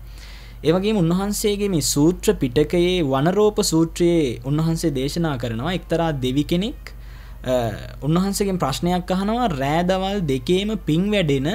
ඒ වගේම උන්වහන්සේගේ මේ සූත්‍ර පිටකයේ වනරෝප සූත්‍රයේ උන්වහන්සේ දේශනා කරනවා එක්තරා දෙවි කෙනෙක් උන්වහන්සේගෙන් ප්‍රශ්නයක් අහනවා රෑදවල් දෙකේම පින් වැඩෙන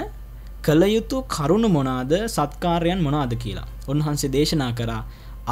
කළ යුතු කරුණු මොනාද සත්කාරයන් මොනාද කියලා. උන්වහන්සේ දේශනා කරා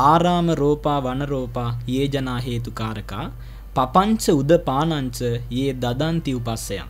ආරාම රෝපා වනරෝපා ඒ ජනා හේතුකාරකා පපංච උද පානංච ඒ දදන්ති උපස්සයන්.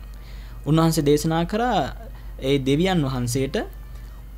උන්වහන්සේ දේශනා කරා ඒ දෙවියන් වහන්සේට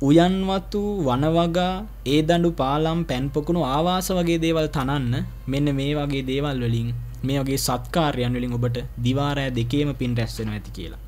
උයන්වතු වනවගා ඒ දඩු පාලම් පැන්පොකුණු ආවාස වගේ දේවල් තනන්න මෙන්න මේ වගේ දේවල් වලින් මේ වගේ සත්කාරයන් වලින් ඔබට දිවාරෑ දෙකේම පින් රැස් වෙනවා ඇති කියලා.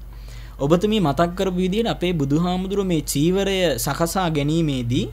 ඔබතුමී මතක් කරපු විදිහට අපේ බුදුහාමුදුරුවෝ මේ චීවරය සකසා ගැනීමේදී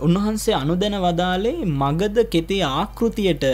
උන්වහන්සේ අනුදැන වදාලේ මගද කෙතේ ආකෘතියට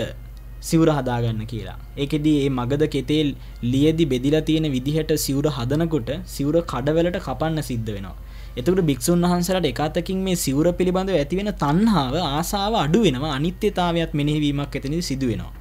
සිවුර හදාගන්න කියලා. ඒකෙදී ඒ මගද කෙතේ ලියදි බෙදිලා තියෙන විදිහට සිවුර හදනකොට සිවුර කඩවලට කපන්න සිද්ධ වෙනවා. එතකොට භික්ෂුන් වහන්සේලාට එක අතකින් මේ සිවුර පිළිබඳව ඇතිවෙන තණ්හාව ආසාව අඩු වෙනවා අනිත්‍යතාවයත් මෙනෙහිවීමක් එතනදී සිදු වෙනවා.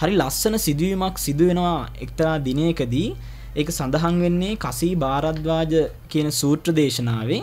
හරි ලස්සන සිදුවීමක් සිදු වෙනවා එක්තරා දිනයකදී ඒක සඳහන් වෙන්නේ කසී භාරද්වාජ කියන සූත්‍ර දේශනාවේ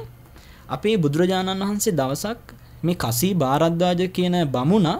අපේ බුදුරජාණන් වහන්සේ දවසක් මේ කසී භාරද්වාජ කියන බමුණා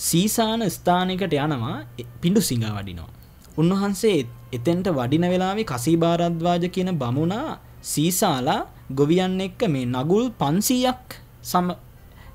සීසාන ස්ථානයකට යනවා පිඩු සිඟා වඩිනවා. උන්වහන්සේ එතෙන්ට වඩින වෙලාවේ කසී භාරද්වාජ කියන බමුණා සීසාලා ගොවියන් එක්ක මේ නගුල් 500ක් සම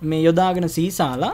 මේ යොදාගෙන සීසාලා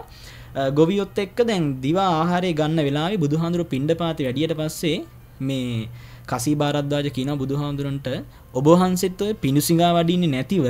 ගොවියොත් එක්ක දැන් දිවා ආහාරය ගන්න වෙලාවේ බුදුහාඳුරු පිණ්ඩපාතේ වැඩියට පස්සේ මේ කසී භාරද්වාජ කියන බුදුහාඳුරන්ට ඔබ වහන්සේත් ඔය පිණුසිඟා වඩින්නේ නැතිව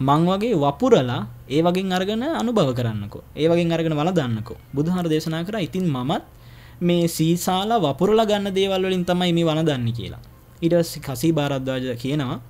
මං වගේ වපුරලා ඒ වගේ අරගෙන අනුභව කරන්නකෝ. ඒ වගේ අරගෙන වළඳන්නකෝ. බුදුහාර දේශනා කරා ඉතින් මමත් මේ සීසාලා වපුරලා ගන්න දේවල් වලින් තමයි මේ වළඳන්නේ කියලා. ඊට පස්සේ කසී භාරද්වාජ කියනවා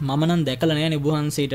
මම නම් දැකලා නැහැ ඔබ වහන්සේට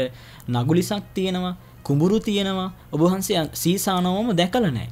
නගුලිසක් තියෙනවා කුඹුරු තියෙනවා ඔබ වහන්සේ සීසානවම දැකලා නැහැ.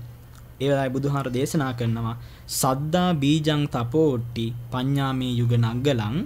ඒ වෙලාවේ බුදුහාර දේශනා කරනවා සද්දා බීජං තපෝට්ටි පඤ්ඤාමේ යුග නග්ගලං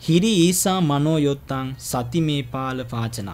හිරි ඊසා මනෝ යොත්තං සතිමේ පාල පාචනං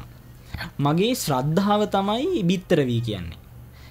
මගේ ශ්‍රද්ධාව තමයි බිත්තර වී කියන්නේ.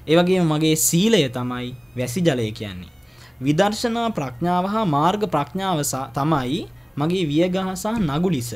ඒ වගේම මගේ සීලය තමයි වැසි ජලය කියන්නේ. විදර්ශනා ප්‍රඥාව හා මාර්ග ප්‍රඥාව තමයි මගේ වියගහ සහ නගුලිස.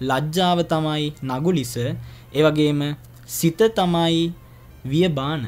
ලැජ්ජාව තමයි නගුලිස. ඒ වගේම සිත තමයි වියබාන.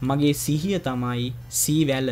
මගේ සිහිය තමයි සීවැල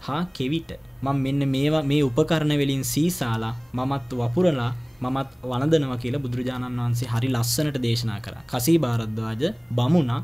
හා කෙවිට. මම මෙන්න මේවා මේ උපකරණ වලින් සීසාලා මමත් වපුරලා මමත් වළඳනවා කියලා බුදුරජාණන් වහන්සේ හරි ලස්සනට දේශනා කරා. කසී භාරද්වාජ බමුණා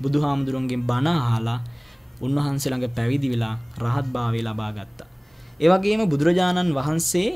බුදුහාමුදුරන්ගෙන් බණ අහලා උන්වහන්සේ ළඟ පැවිදි වෙලා රහත් භාවය ලබා ගත්තා. ඒ වගේම බුදුරජාණන් වහන්සේ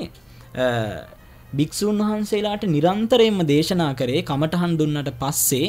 භික්ෂුන් වහන්සේලාට නිරන්තරයෙන්ම දේශනා කරේ කමඨහන් දුන්නට පස්සේ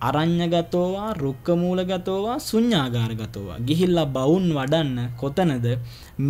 අරඤ්‍යගතෝවා රුක්කමූලගතෝවා ශුඤ්ඤාගාරගතෝවා ගිහිල්ලා බවුන් වඩන්න කොතනද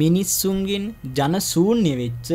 මිනිස්සුන්ගෙන් ජන ශූන්‍ය වෙච්ච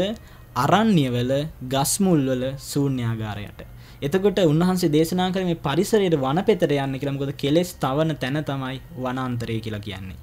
අරණ්‍යවල ගස්මුල්වල ශූන්‍යාගාරයට. එතකොට උන්වහන්සේ දේශනා කරේ මේ පරිසරයේ වනපෙතට යන්න කියලා. මොකද කෙලෙස් තවන තැන තමයි වනාන්තරය කියලා කියන්නේ.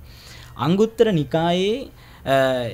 අංගුත්තර නිකායේ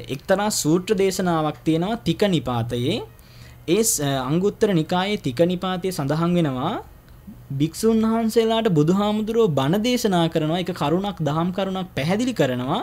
එක්තරා සූත්‍ර දේශනාවක් තියෙනවා තික නිපාතයේ. ඒ අංගුත්තර නිකායේ තික නිපාතයේ සඳහන් වෙනවා භික්ෂුන් වහන්සේලාට බුදුහාමුදුරුවෝ බණ දේශනා කරනවා එක කරුණක් දහම් කරුණක් පැහැදිලි කරනවා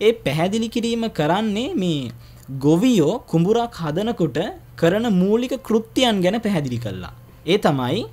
ඒ පැහැදිලි කිරීම කරන්නේ මේ ගොවියෝ කුඹුරක් හදනකොට කරන මූලික කෘත්‍යයන් ගැන පැහැදිලි කළා. ඒ තමයි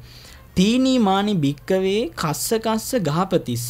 තීනී මානි භික්කවේ කස්ස කස්ස ගහපතිස්ස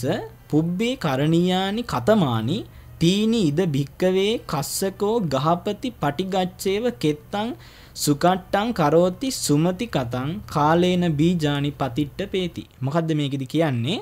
පුබ්බේ කරණීයානි කතමානි තීනි ඉද භික්කවේ කස්සකෝ ගහපති පටිගච්ඡේව කෙත්තං සුකට්ටං කරෝති සුමති කතං කාලේන බීජානි පතිට්ට පේති. මොකද්ද මේකෙදි කියන්නේ?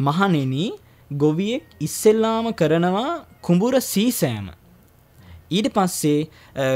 මහණෙනි ගොවියෙක් ඉස්සෙල්ලාම කරනවා කුඹුර සීසෑම. ඊට පස්සේ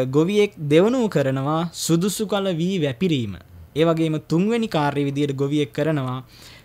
ගොවියෙක් දෙවනුව කරනවා සුදුසු කල වී වැපිරීම. ඒ වගේම තුන්වෙනි කාර්ය විදියට ගොවියෙක් කරනවා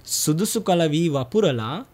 සුදුසු කල වී වපුරලා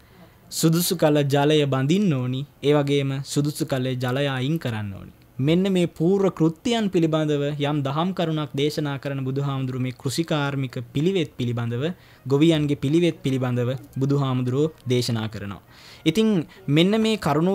සුදුසු කල ජලය බඳින්න ඕනි. ඒ වගේම සුදුසු කල ජලය අයින් කරන්න ඕනි. මෙන්න මේ පූර්ව කෘත්‍යයන් පිළිබඳව යම් දහම් කරුණක් දේශනා කරන බුදුහාමුදුරු මේ කෘෂිකාර්මික පිළිවෙත් පිළිබඳව ගොවියන්ගේ පිළිවෙත් පිළිබඳව බුදුහාමුදුරුවෝ දේශනා කරනවා. ඉතින් මෙන්න මේ කරුණු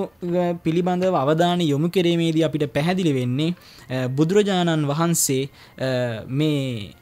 පිළිබඳව අවධානය යොමු කිරීමේදී අපිට පැහැදිලි වෙන්නේ බුදුරජාණන් වහන්සේ මේ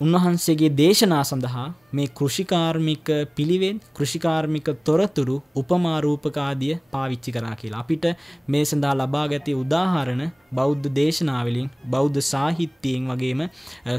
උන්වහන්සේගේ දේශනා සඳහා මේ කෘෂිකාර්මික පිළිවෙත් කෘෂිකාර්මික තොරතුරු උපමාරූපකාදිය පාවිච්චි කරා කියලා. අපිට මේ සඳහා ලබා ගැති උදාහරණ බෞද්ධ දේශනාවලින් බෞද්ධ සාහිත්‍යයෙන් වගේම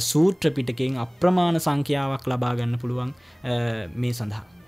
සූත්‍ර පිටකයෙන් අප්‍රමාණ සංඛ්‍යාවක් ලබා ගන්න පුළුවන් මේ සඳහා.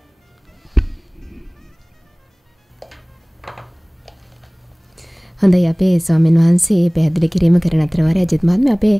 හොඳයි අපේ ස්වාමීන් වහන්සේ පැහැදිලි කිරීම කරන අතරවාරය අජිත් මහත්මයා අපේ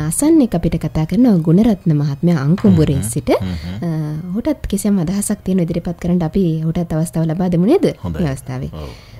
අසන්නෙක් අපිට කතා කරන ගුණරත්න මහත්මයා අංකුඹුරේ සිට ඔහුටත් කිසියම් අදහසක් තියෙන ඉදිරිපත් කරන්න අපි ඔහුටත් අවස්ථාව ලබා දෙමු නේද? මේ අවස්ථාවේ.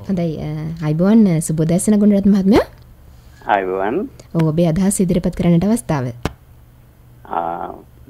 හොඳයි අයිබෝන් සුබෝදෑසන ගුණරත්න මහත්මයා. අයිබෝන්. ඔව් ඔබේ අදහස් ඉදිරිපත් කරන්නට අවස්ථාව.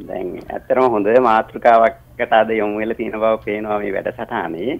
දැන් ඇත්තටම හොඳ මාතෘකාවකට අද යොමු වෙලා තියෙන බව පේනවා මේ වැඩසටහනේ.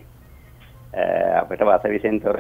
අපිට වාසවිසෙන් තොර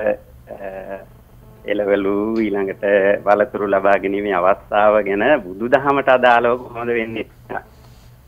එළවලු ඊළඟට වලතුරු ලබා ගැනීමේ අවස්ථාව ගැන බුදුදහමට අදාළව කොහොමද වෙන්නේ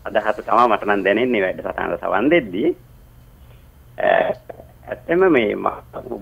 අදහස තමයි මට නම් දැනෙන්නේ වැඩසටහනට සවන් දෙද්දී. ඇත්තම මේ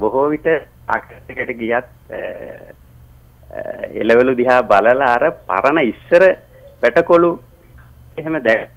බොහෝ විට ආකර්ෂකයට ගියත් එලවලු දිහා බලලා අර පරණ ඉස්සර වැටකොළු එහෙම දැක්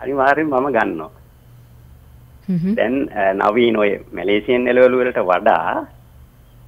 අනිවාර්යෙන් මම ගන්නවා. දැන් නවීන ඔය මැලේසියන් එලවලු වලට වඩා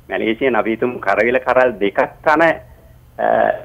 මැලේසියන් අපි හිතමු කරවිල කරල් දෙකක් තන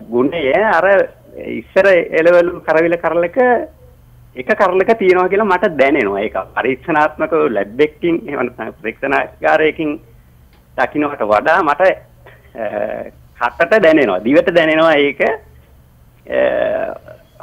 ගුණය අර ඉස්සර එලවලු කරවිල කරලක එක කරලක තියෙනවා කියලා මට දැනෙනවා ඒක පරීක්ෂණාත්මකව ලැබ් එකකින් එහෙම නැත්නම් පරීක්ෂණාගාරයකින් දකින්නට වඩා මට කටට දැනෙනවා දිවට දැනෙනවා ඒක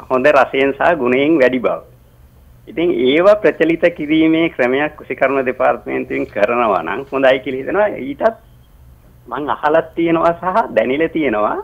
හොඳ රසයෙන් සහ ගුණයෙන් වැඩි බව. ඉතින් ඒව ප්‍රචලිත කිරීමේ ක්‍රමයක් කුසිකර්ම දෙපාර්තමේන්තුවෙන් කරනවා නම් හොඳයි කියලා හිතනවා. ඊටත් මං අහලත් තියෙනවා සහ දැනිලා තියෙනවා.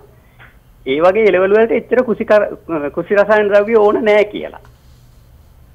ඒ වගේ එළවලු වලට එච්චර කුසිකර කුසි රසායන ද්‍රව්‍ය ඕන නැහැ කියලා.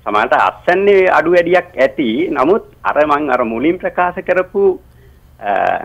සමහරට අස්සන්නේ අඩු වැඩියක් ඇති. නමුත් අර මං අර මුලින් ප්‍රකාශ කරපු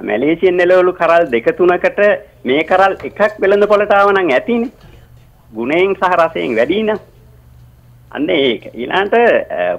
මැලේසියන් එළවලු කරල් දෙක තුනකට මේ කරල් එකක් වෙළඳ පොළට ආව නම් ඇතිනේ. ගුණයෙන් සහ රසයෙන් වැඩි නම්. අන්න ඒක. ඊළඟට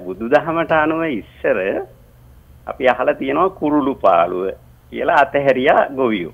බුදුදහමට අනුව ඉස්සර අපි අහලා තියෙනවා කුරුළු පාළුව කියලා අතහැරියා ගොවියෝ.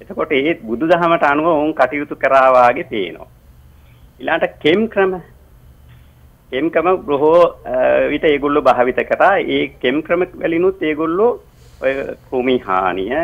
එතකොට ඒ බුදුදහමට අනුව වුන් කටයුතු කරා වාගේ පේනවා. ඊළඟට කෙම් ක්‍රම කෙම් ක්‍රම බොහෝ විට ඒගොල්ලෝ භාවිත කරා. ඒ කෙම් ක්‍රම වලිනුත් ඒගොල්ලෝ ඔය කෘමි හානිය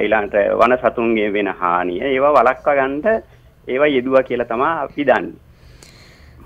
ඊළඟට වන සතුන්ගේ වෙන හානිය ඒවා වළක්වා ගන්න ඒවා යෙදුවා කියලා තමයි අපි දන්නේ.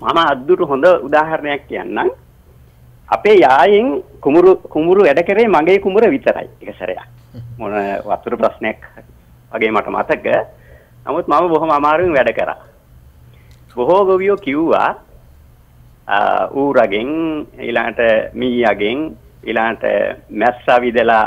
මම අද්දුට හොඳ උදාහරණයක් කියන්නම්. අපේ යායෙන් කුමුරු කුමුරු වැඩ කරේ මගේ කුමුර විතරයි එක සැරයක්. මොන වතුර ප්‍රශ්නයක් වගේ මට මතක. නමුත් මම බොහොම අමාරුවෙන් වැඩ කරා. බොහෝ ගොවියෝ කිව්වා ඌරගෙන් ඊළඟට මීයගෙන් ඊළඟට මැස්සා විදලා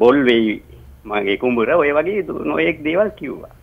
බොල් වෙයි මගේ කුඹුර ඔය වගේ නොයෙක් දේවල් කිව්වා.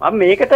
මම මේකට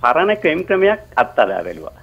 පරණ ක්‍රම ක්‍රමයක් අත්අදා බැලුවා.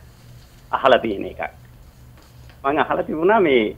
අහලා තියෙන එකක්. මම අහලා තිබුණා මේ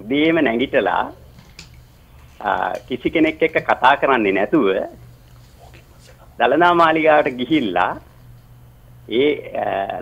උදේම නැගිටලා කිසි කෙනෙක් එක්ක කතා කරන්නේ නැතුව දලනා මාලිගාවට ගිහිල්ලා ඒ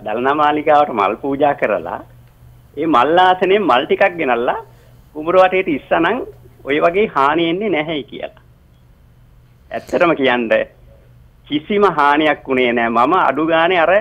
දලනා මාලිගාවට මල් පූජා කරලා ඒ මල් ආසනේ මල් ටිකක් ගෙනල්ලා කුඹුර වටේට ඉස්සනම් ওই වගේ හානි එන්නේ නැහැයි කියලා. ඇත්තටම කියන්නේ කිසිම හානියක් උනේ නැහැ. මම අඩු ගානේ අර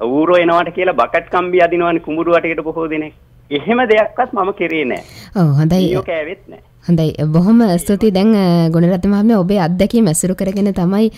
ඌරෝ එනවට කියලා බකට් කම්බි අදිනවනේ කුඹුරු වටේට බොහෝ දෙනෙක්. එහෙම දෙයක්වත් මම කරේ නැහැ. ඔව් හොඳයි. ඒක ඇවෙත් නැහැ. හොඳයි. බොහොම ස්තුතියි. දැන් ගුණරත්න මහත්මයා ඔබේ අත්දැකීම් ඇසුරු කරගෙන තමයි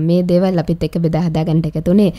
මේ දේවල් අපිත් එක්ක බෙදා හදා ගන්නට එකතුනේ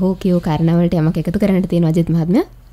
හෝ කියෝ කාරණාවලට යමක් එකතු කරන්නට තියෙනවා අජිත් මහත්මයා?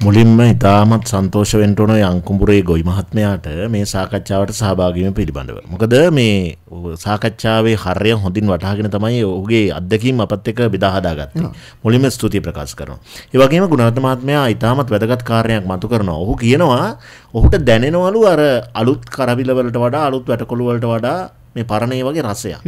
මුලින්ම ඉතාමත් සන්තෝෂ වෙන්න ඕන යංකුඹුරේ ගොයි මහත්මයාට මේ සාකච්ඡාවට සහභාගී වීම පිළිබඳව. මොකද මේ සාකච්ඡාවේ හරය හොඳින් වටහාගෙන තමයි ඔහුගේ අත්දැකීම් අපත් එක්ක බෙදා හදාගත්තේ. මුලින්ම ස්තුතිය ප්‍රකාශ කරනවා. ඒ වගේම ගුණරත්න මහත්මයා ඉතාමත් වැදගත් කාරණයක් මතු කරනවා. ඔහු කියනවා ඔහුට දැනෙනවලු අර අලුත් කරවිල වලට වඩා අලුත් වැටකොළු වලට වඩා මේ පරණ වගේ රසයක්.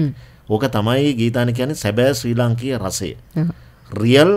ඕක තමයි ගීතාන කියන්නේ සැබෑ ශ්‍රී ලාංකීය රසය. රියල්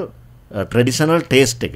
ට්‍රෙඩිෂනල් ටේස්ට් එක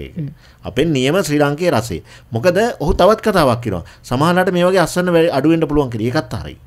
අපෙන් නියම ශ්‍රී ලංකේ රසේ මොකද ඔහු තවත් කතාවක් කියෙනවා. සමහලට මේ වගේ අස්සන්න වැඩ අඩුවෙන්ට පුළුවන් කිර එකත් හරි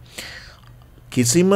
කිසිම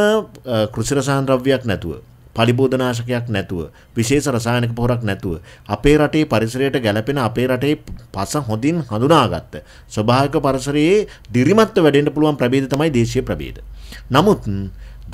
කෘසිරසාන් ද්‍රව්‍යයක් නැතුව පලිබෝධනාශකයක් නැතුව විශේෂ රසායනක පොහොරක් නැතුව අපේ රටේ පරිසරයට ගැලපෙන අපේ රටේ පස හොඳින් හඳුනාගත්ත ස්වභාවික පරිසරයේ දිරිමත්ව වැඩෙන්ට පුළුවන් ප්‍රබේද තමයි දේශීය ප්‍රබේද නමුත්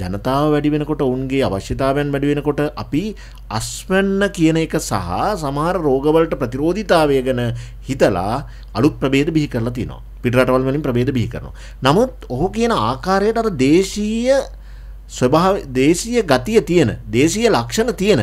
ජනතාව වැඩි වෙනකොට ඔවුන්ගේ අවශ්‍යතාවයන් වැඩි වෙනකොට අපි අස්වැන්න කියන එක සහ සමහර රෝගවලට ප්‍රතිරෝධිතාවය ගැන හිතලා අලුත් ප්‍රබේද බිහි කරලා තියෙනවා. පිටරටවල් වලින් ප්‍රබේද බිහි කරනවා. නමුත් ඔහු කියන ආකාරයට අර දේශීය ස්වභාව දේශීය ගතිය තියෙන, දේශීය ලක්ෂණ තියෙන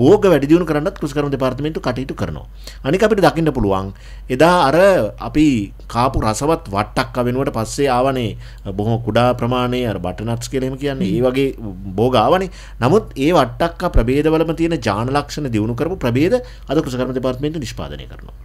බෝග වැඩි දියුණු කරන්නත් කෘෂිකර්ම දෙපාර්තමේන්තුව කටයුතු කරනවා. අනික අපිට දකින්න පුළුවන් එදා අර අපි කාපු රසවත් වට්ටක් වෙනුවට පස්සේ ආවනේ බොහොම කුඩා ප්‍රමාණයේ අර බටනට්ස් කියලා එහෙම කියන්නේ. ඒ වගේ බෝග ආවනේ. නමුත් ඒ වට්ටක්ක ප්‍රභේදවලම තියෙන ජාන ලක්ෂණ දියුණු කරපු ප්‍රභේද අද කෘෂිකර්ම දෙපාර්තමේන්තුව නිෂ්පාදනය කරනවා.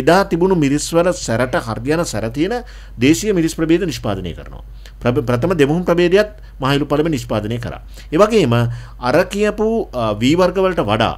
එදා තිබුණු මිරිස්වල සැරට හර්යන සැර තියෙන දේශීය මිරිස් ප්‍රභේද නිෂ්පාදනය කරනවා. ප්‍රථම දෙමුහුම් ප්‍රබේදයක් මහලු පළම නිෂ්පාදනය කර. ඒවගේම අර කියපු වීවර්ගවලට වඩා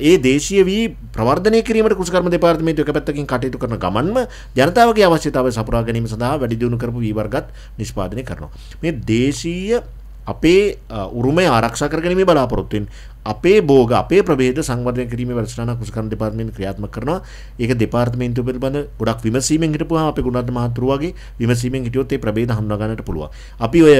ඒ දේශය වී ප්‍රවර්ධනය කිරීමට කුසකර්ම දෙපාර්තමේන්තුව එක පැත්තකින් කටයුතු කරන ගමන්ම ජනතාවගේ අවශ්‍යතාව සපුරා ගැනීම සඳහා වැඩි දියුණු කරපු වීවර්ගත් නිෂ්පාදනය කරනවා. මේ දේශීය අපේ උරුමය ආරක්ෂා කරගැනීමේ බලාපොරොත්තුවෙන් අපේ බෝග අපේ ප්‍රබේද සංවර්ධනය කිරීමේ වැඩසටහනක් කුසකරණ දෙපාර්තමේන්තුව ක්‍රියාත්මක කරනවා. ඒක දෙපාර්තමේන්තුව පිළිබඳ ගොඩක් විමසීමෙන් හිටපුවා අපේ ගුණරත්න මහතුරු වගේ විමසීමෙන් හිටියොත් ඒ ප්‍රබේද හඳුනා ගන්නට පුළුවන්. අපි ඔය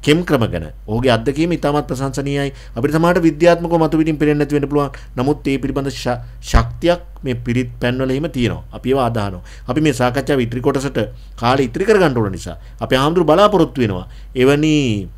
කෙම් ක්‍රම ගැන ඔහුගේ අත්දැකීම ඉතාමත් ප්‍රශංසනීයයි. අපිට සමහරට විද්‍යාත්මකව මතුපිටින් පේන්නේ නැති වෙන්න පුළුවන්. නමුත් ඒ පිළිබඳ ශක්තියක් මේ පිරිත් පැන්වල එහෙම තියෙනවා. අපි ඒවා අදහනවා. අපි මේ සාකච්ඡාව ඉදිරි කොටසට කාලේ ඉතිරි කරගන්න ඕන නිසා අපි ආම්දුරු බලාපොරොත්තු වෙනවා. එවැනි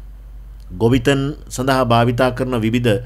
ගොවිතන් සඳහා භාවිතා කරන විවිධ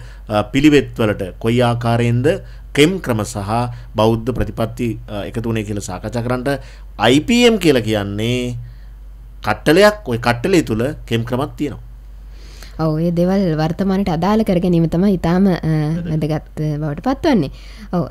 පිළිවෙත්වලට කොයි ආකාරයෙන්ද කෙම් ක්‍රම සහ බෞද්ධ ප්‍රතිපත්ති එකතු වුණේ කියලා සාකච්ඡා කරන්නට IPM කියලා කියන්නේ කට්ටලයක් ওই කට්ටලේ තුල කෙම් ක්‍රමක් තියෙනවා. ඔව් ඒ දේවල් වර්තමානයට අදාළ කර ගැනීම තමයි ඊටාම වැදගත් බවට පත්වන්නේ. ඔව්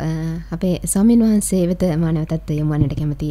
අපේ ස්වාමීන් වහන්සේ වෙත මානවතත් යොමු වන්නට කැමති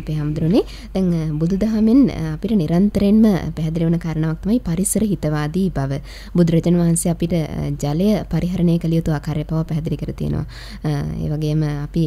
අපේ හැමදෙරුනේ දැන් බුදුදහමෙන් අපිට නිරන්තරයෙන්ම පැහැදිලි වන කාරණාවක් තමයි පරිසර හිතවාදී බව. බුදුරජාණන් වහන්සේ අපිට ජලය පරිහරණය කළ යුතු ආකාරය පව පැහැදිලි කර තියෙනවා. ඒ වගේම අපි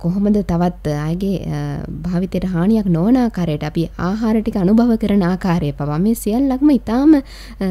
කොහොමද තවත් අයගේ භාවිතයට හානියක් නොවන ආකාරයට අපි ආහාර ටික අනුභව කරන ආකාරය පවා මේ සියල්ලක්ම ඊටාම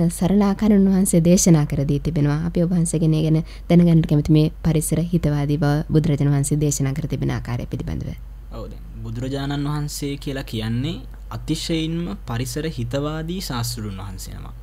සරල ආකාරයෙන් උන්වහන්සේ දේශනා කර දී තිබෙනවා. අපි ඔබ වහන්සේගෙන් ඒ ගැන දැනගන්න කැමති මේ පරිසර හිතවාදී බව බුදුරජාණන් වහන්සේ දේශනා කර තිබෙන ආකාරය පිළිබඳව. ඔව් දැන් බුදුරජාණන් වහන්සේ කියලා කියන්නේ අතිශයින්ම පරිසර හිතවාදී ශාස්ත්‍රඥ වහන්සේ නමක්.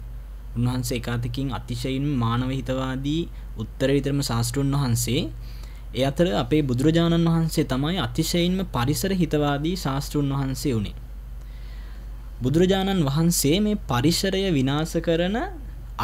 උන්වහන්සේ එකාතකින් අතිශයින්ම මානව හිතවාදී උත්තරීතරම ශාස්ත්‍රඥ වහන්සේ ඒ අතර අපේ බුදුරජාණන් වහන්සේ තමයි අතිශයින්ම පරිසර හිතවාදී ශාස්තෘන් වහන්සේ වුණේ. බුදුරජාණන් වහන්සේ මේ පරිසරය විනාශ කරන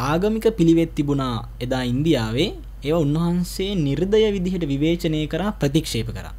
ආගමික පිළිවෙත් තිබුණා එදා ඉන්දියාවේ ඒව උන්වහන්සේ නිර්දය විදිහට විවේචනය කරා ප්‍රතික්ෂේප කරා.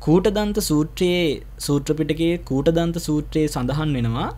කූටදන්ත සූත්‍රයේ සූත්‍ර පිටකයේ කූටදන්ත සූත්‍රයේ සඳහන් වෙනවා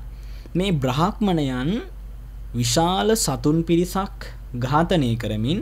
මේ බ්‍රහ්මණයන් විශාල සතුන් පිරිසක් ඝාතනය කරමින්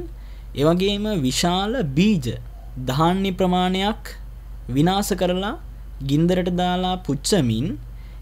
එවගේම විශාල බීජ ධාන්‍ය ප්‍රමාණයක් විනාශ කරලා ගින්දරට දාලා පුච්චමින්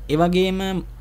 එවගේම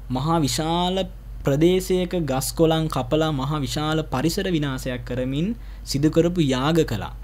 මහා විශාල ප්‍රදේශයක ගස් කොළන් කපලා මහා විශාල පරිසර විනාශයක් කරමින් සිදු කරපු යාග කළා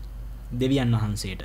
දෙවියන් වහන්සේට.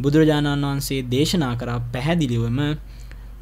බුදුරජාණන් වහන්සේ දේශනා කරා පැහැදිලිවම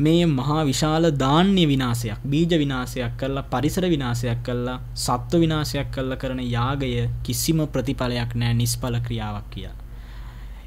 මේ මහා විශාල ධාන්‍ය විනාශයක් බීජ විනාශයක් කරලා පරිසර විනාශයක් කරලා සත්ව විනාශයක් කරලා කරන යාගය කිසිම ප්‍රතිඵලයක් නැහැ නිස්ඵල ක්‍රියාවක් කියලා.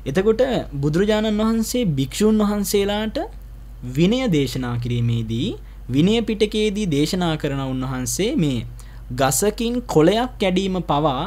එතකොට බුදුරජාණන් වහන්සේ භික්ෂූන් වහන්සේලාට විනය දේශනා කිරීමේදී විනය පිටකයේදී දේශනා කරන උන්වහන්සේ මේ ගසකින් කොළයක් කැඩීම පවා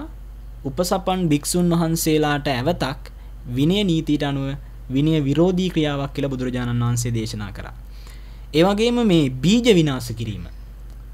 උපසපන් භික්ෂුන් වහන්සේලාට ඇවතක් විනය නීතියට අනුව විනය විරෝධී ක්‍රියාවක් කියලා බුදුරජාණන් වහන්සේ දේශනා කරා. ඒ වගේම මේ බීජ විනාශ කිරීම.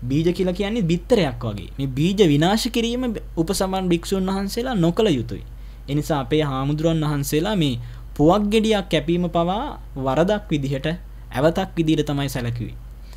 බීජ කියලා කියන්නේ බිත්තරයක් වගේ. මේ බීජ විනාශ කිරීම උපසමන් භික්ෂුන් වහන්සේලා නොකළ යුතුයි. ඒ නිසා අපේ හාමුදුරන් වහන්සේලා මේ පුවක් ගෙඩියක් කැපීම පවා වරදක් විදිහට ඇවතක් විදිහට තමයි සැලකුවේ.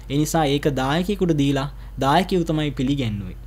ඒ නිසා ඒක දායකයෙකුට දීලා දායකයෝ තමයි පිළිගැන්නුවේ.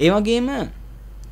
ඒ වගේම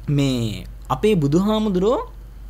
මේ අපේ බුදුහාමුදුරෝ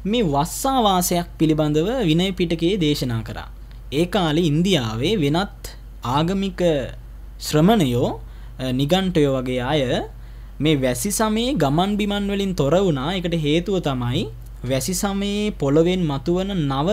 මේ වස්සා වාසයක් පිළිබඳව විනය පිටකයේ දේශනා කරා. ඒ කාලේ ඉන්දියාවේ වෙනත් ආගමික ශ්‍රමණයෝ නිගන්ටයෝ වගේ අය මේ වැසි සමයේ ගමන් බිමන් වලින් තොර වුණා. එකට හේතුව තමයි වැසි සමයේ පොළොවෙන් මතුවන නව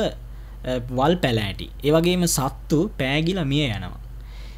වල් පැලෑටි ඒ වගේම සත්තු පෑගිලා මිය යනවා.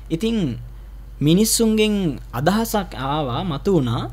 ඉතින් මිනිස්සුන්ගෙන් අදහසක් ආවා මතු වුණා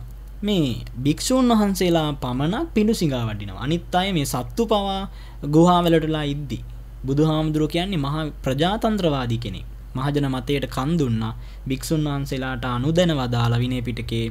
මේ භික්ෂූන් වහන්සේලා පමණක් පිඬු සිඟා වඩිනවා. අනිත් අය මේ සත්තු පවා ගුහාවලටලා ඉද්දි. බුදුහාමුදුරුව කියන්නේ මහා ප්‍රජාතන්ත්‍රවාදී කෙනෙක්. මහජන මතයට කන් දුන්නා භික්ෂුන් වහන්සේලාට අනුදැන වදාලා විනය පිටකේ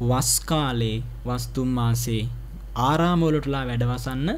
වස් කාලේ වස්තුම් මාසේ ආරාමවලටලා වැඩවසන්න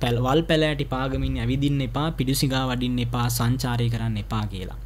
පැල්වල් පැලෑටි පාගමින් ඇවිදින්න එපා පිඩුසිගා වඩින්න එපා සංචාරය කරන්න එපා කියලා.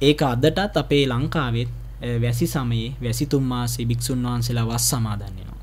ඒක අදටත් අපේ ලංකාවෙත් වැසි සමයේ වැසිතුම් මාසේ භික්ෂුන් වහන්සේලා වස් සමාදන්නවා.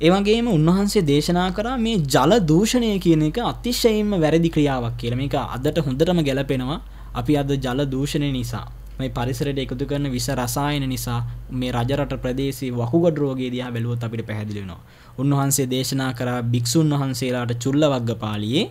ඒවගේම උන්වහන්සේ දේශනා කරා මේ ජල දූෂණය කියන එක අතිශයින්ම වැරදි ක්‍රියාවක් කියලා මේක අදට හොඳටම ගැලපෙනවා අපි අද ජල දූෂණය නිසා මේ පරිසරයට එකතු කරන විස රසායන නිසා මේ රජරට ප්‍රදේශී වකුගඩු රෝගය දිහා බැලුවොත් අපිට පැහැදිලි වෙනවා. උන්වහන්සේ දේශනා කරා භික්ෂුන් වහන්සේලාට චුල්ලවග්ගපාලියේ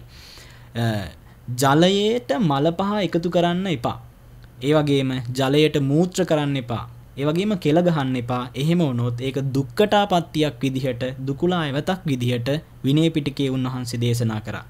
ජලයට මල පහ එකතු කරන්න එපා. ඒ වගේම ජලයට මූත්‍ර කරන්න එපා. ඒවගේම කෙල ගහන්න එපා එහෙම වුණොත් ඒක දුක්කටාපත්තියක් විදිහට දුකුලා ඇවතක් විදිහට විනය පිටිකේ උන්වහන්සේ දේශනා කරා.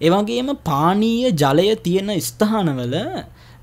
ඒවගේම පානීය ජලය තියෙන ස්ථානවල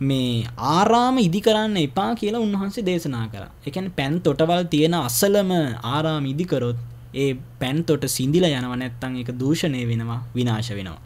මේ ආරාම ඉදි කරන්න එපා කියලා උන්වහන්සේ දේශනා කරා. ඒ කියන්නේ පැන් තොටවල් තියෙන අසලම ආරාම ඉදි කරොත් ඒ පැන් තොට සිඳිලා යනවා නැත්නම් ඒක දූෂණය වෙනවා විනාශ වෙනවා.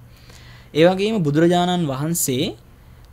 ඒ වගේම බුදුරජාණන් වහන්සේ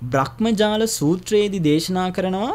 බ්‍රහ්මජාල සූත්‍රයේදී දේශනා කරනවා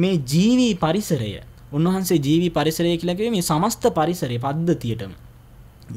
මේ ජීවි පරිසරය. උන්වහන්සේ ජීවි පරිසරය කියලා කිව්වේ මේ සමස්ත පරිසරය පද්ධතියටම.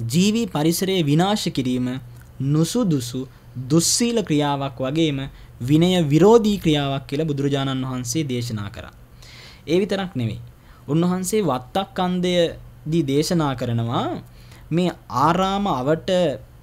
ජීවි පරිසරය විනාශ කිරීම නුසුදුසු දුස්සීල ක්‍රියාවක් වගේම විනය විරෝධී ක්‍රියාවක් කියලා බුදුරජාණන් වහන්සේ දේශනා කරා. ඒ විතරක් නෙවෙයි. උන්වහන්සේ වත්තක් අන්දයේදී දේශනා කරනවා මේ ආරාම අවට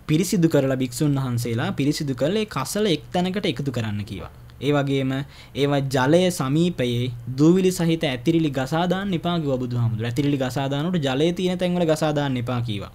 පිරිසිදු කරලා භික්ෂුන් වහන්සේලා පිරිසිදු කරලා ඒ කසල එක් තැනකට එකතු කරන්න කිව්වා. ඒ වගේම ඒවා ජලය සමීපයේ දූවිලි සහිත ඇතිරිලි ගසා දාන්න එපා කිව්වා බුදුහාමුදුරුවෝ. ඇතිරිලි ගසා දානකොට ජලය තියෙන තැන්වල ගසා දාන්න එපා කිව්වා.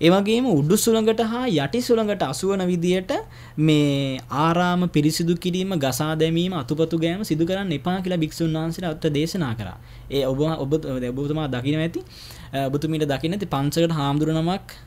ඒ වගේම උඩු සුළඟට හා යටි සුළඟට අසුවන විදියට මේ ආරාම පිරිසිදු කිරීම ගසා දැමීම අතුපතු ගෑම සිදු කරන්න එපා කියලා භික්ෂුන් වහන්සේලා අත් දේශනා කරා. ඒ ඔබ ඔබ ඔබතුමා දකින්න ඇති ඔබතුමීට දකින්න ඇති පන්සලට හාමුදුරු නමක්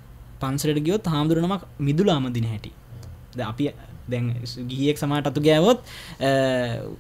පන්සලට ගියොත් හාමුදුරු නමක් මිදුලාම දින හැටි. දැන් අපි දැන් ගිහියෙක් සමහරට අතු ගෑවොත්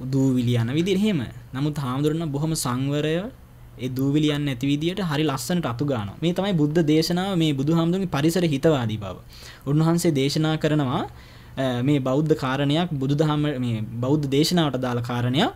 දූවිලි යන විදිහට එහෙම. නමුත් හාමුදුරන බොහොම සංවරය ඒ දූවිලි යන්නේ නැති විදියට හරි ලස්සනට අතු ගන්නවා. මේ තමයි බුද්ධ දේශනාව මේ බුදුහාමුදුරන්ගේ පරිසර හිතවාදී බව. උන්වහන්සේ දේශනා කරනවා මේ බෞද්ධ කාරණයක් බුදුදහම මේ බෞද්ධ දේශනාවට දාලා කාරණයක්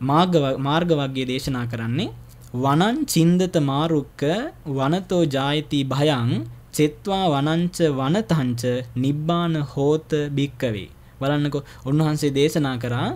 මාර්ග මාර්ග වර්ගයේ දේශනා කරන්නේ වනං චින්දත මාරුක්ක වනතෝ ජායති භයං චෙත්වා වනංච වනතංච නිබ්බාන හෝත භික්කවේ බලන්නකො උන්වහන්සේ දේශනා කරා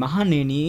මහනෙනි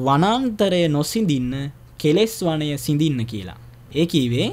වනාන්තරය නොසිඳින්න කෙලෙස් වනය සිඳින්න කියලා. ඒ කීවේ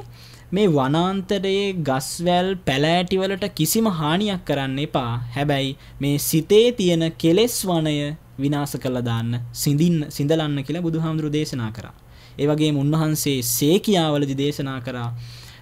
මේ වනාන්තරයේ ගස්වැල් පැලෑටිවලට කිසිම හානියක් කරන්න එපා. හැබැයි මේ සිතේ තියෙන කෙලෙස් වනය විනාශ කළා දාන්න සිඳින්න සිඳලන්න කියලා බුදුහාමුදුරු දේශනා කරා. ඒ වගේම උන්වහන්සේ සේකියාවලදී දේශනා කරා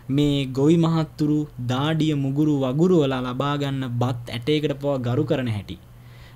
මේ ගොවි මහත්තුරු දාඩිය මුගුරු වගුරු වල ලබා ගන්න බත් ඇටයකට පවා ගරු කරන හැටි.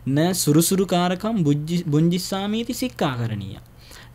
න සුරුසුරුකාරකම් බුංජිස්සාමීති සික්කාකරණීය.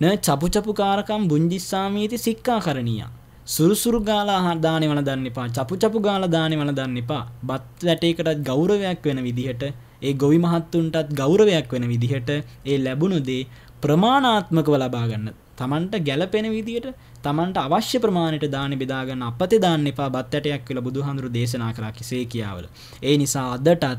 න චපුචපුකාරකම් බුංජිස්සාමීති සික්කාකරණීය. සුරුසුරු ගාලා දානෙ වල දන්න එපා චපු චපු ගාලා දානෙ වල දන්න එපා බත් වැටේකටත් ගෞරවයක් වෙන විදිහට ඒ ගොවි මහත්තුන්ටත් ගෞරවයක් වෙන විදිහට ඒ ලැබුණු දේ ප්‍රමාණාත්මකව ලබා ගන්න තමන්ට ගැලපෙන විදියට තමන්ට අවශ්‍ය ප්‍රමාණයට දාන බෙදාගන්න අපතේ දාන්න එපා බත් ඇටයක් කියලා බුදුහාඳුරු දේශනා කළා කිසේ කියාවල. ඒ නිසා අදටත්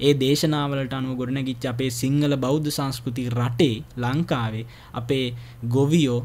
ඒ දේශනාවලට අනුව ගොඩනැගිච්ච අපේ සිංහල බෞද්ධ සංස්කෘතික රටේ ලංකාවේ අපේ ගොවියෝ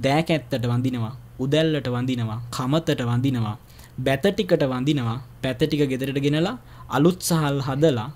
දෑකැත්තට වඳිනවා උදැල්ලට වඳිනවා කමතට වඳිනවා බැත ටිකට වඳිනවා පැත ටික ගෙදරට ගෙනලා අලුත් සහල් හදලා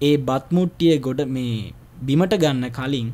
ඒ බත් මුට්ටිය ගොඩ මේ බිමට ගන්න කලින්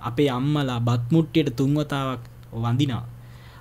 අපේ අම්මලා බත් මුට්ටියට තුන් වතාවක් වඳිනවා.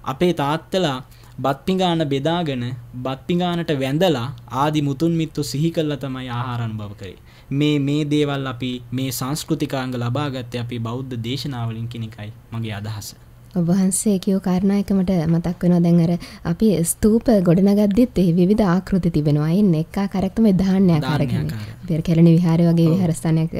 අපේ තාත්තලා බත් පිඟාන බෙදාගෙන බත් පිඟානට වැඳලා ආදි මුතුන් මිත්තු සිහි කළා තමයි ආහාර අනුභව කරේ. මේ මේ දේවල් අපි මේ සංස්කෘතිකාංග ලබා ගත්තේ අපි බෞද්ධ දේශනාවලින් කියන එකයි මගේ අදහස. ඔබහන්සේ කියෝ කාරණයකමට මතක් වෙනවා දැන් අර අපි ස්තූප ගොඩනගද්දිත් ඒ විවිධ ආකෘති තිබෙනවා. අයින් එක ආකාරයක් තමයි ධාන්‍ය ආකාරගෙන. පෙර කැලණි විහාරය වගේ විහාරස්ථානයක්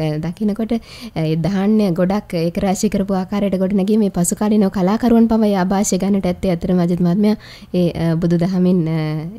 දකිනකොට ඒ ධාන්‍ය ගොඩක් ඒක රාශී කරපු ආකාරයට ගොඩනගී මේ පසු කාලිනව කලාකරුවන් පවා ආభాෂය ගන්නට ඇත්තේ අතර මජිත් මහත්මයා ඒ බුදුදහමින්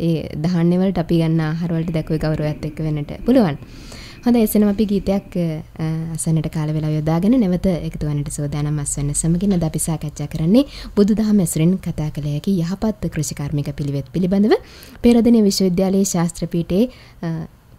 ඒ ධාන්‍ය වලට අපි ගන්න ආහාර වලට දක්වයි ගෞරවයත් එක්ක වෙන්නට පුළුවන්. හොඳ එසනම් අපි ගීතයක් අසන්නට කාල වෙලා යොදාගෙන නැවත එකතු වන්නට සෝදානම් අස්වන්න සමගින් අද අපි සාකච්ඡා කරන්නේ බුදුදහම ඇසුරින් කතා කළ හැකි යහපත් කෘෂිකාර්මික පිළිවෙත් පිළිබඳව පෙරදෙණිය විශ්වවිද්‍යාලයේ ශාස්ත්‍ර පීඨයේ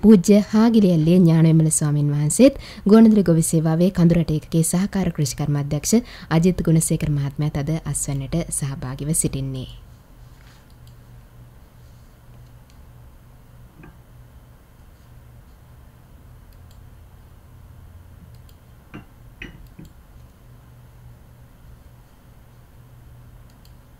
පූජ්‍ය හාගිලියල්ලේ ඥානවිමල ස්වාමින් වහන්සේත් ගුවන්විදුලි ගොවි සේවාවේ කඳුරට ඒකකයේ සහකාර කෘෂිකර්ම අධ්‍යක්ෂ අජිත් ගුණසේකර මහත්මයාත් අද අස්වන්නට සහභාගීව සිටින්නේ.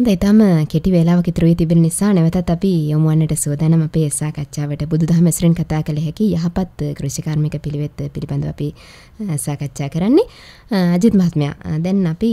හොඳ ඉතාම කෙටි වෙලාව ඉතුරුවී තිබෙන නිසා නැවතත් අපි යොමුවන්නට සූදානම් අපේ සාකච්ඡාවට බුදුදහම ඇසුරෙන් කතා කළ හැකි යහපත් කෘෂිකාර්මික පිළිවෙත් පිළිබඳව අපි සාකච්ඡා කරන්නේ. අජිත් මහත්මයා දැන් අපි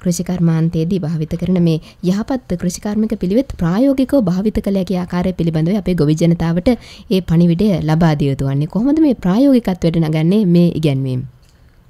කෘෂිකර්මාන්තයේදී භාවිත කරන මේ යහපත් කෘෂිකාර්මික පිළිවෙත් ප්‍රායෝගිකව භාවිත කළ හැකි ආකාරය පිළිබඳව අපේ ගොවි ජනතාවට ඒ පණිවිඩය ලබා දිය යුතු වන්නේ කොහොමද? මේ ප්‍රායෝගිකත්වයට නගන්නේ මේ ඉගැන්වීම.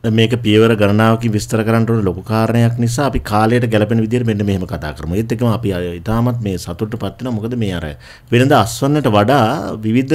මේක පියවර ගණනාවකින් විස්තර කරන්න ඕන ලොකු කාරණයක් නිසා අපි කාලයට ගැලපෙන විදිහට මෙන්න මෙහෙම කතා කරමු. ඒත් එක්කම අපි ඊටමත් මේ සතුටටපත් වෙනවා. මොකද මේ අර වෙනද අස්වන්නට වඩා විවිධ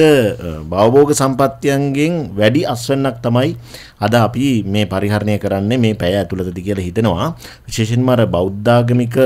භවභෝග සම්පත්තියන්ගෙන් වැඩි අස්වන්නක් තමයි අද අපි මේ පරිහරණය කරන්නේ මේ පැය ඇතුළතදී කියලා හිතනවා. විශේෂයෙන්ම අර බෞද්ධාගමික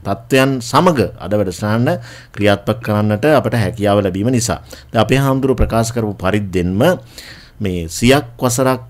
තත්ත්වයන් සමග අද වැඩසටහන ක්‍රියාත්මක කරන්නට අපට හැකියාව ලැබීම නිසා. දැන් අපේ හාමුදුරුවෝ ප්‍රකාශ කරපු පරිද්දෙන්ම මේ සියක් වසරක්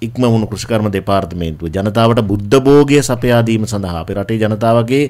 ඉක්ම වුණු කෘෂිකර්ම දෙපාර්තමේන්තුව. ජනතාවට බුද්ධ භෝගය සපයා දීම සඳහා අපේ රටේ ජනතාවගේ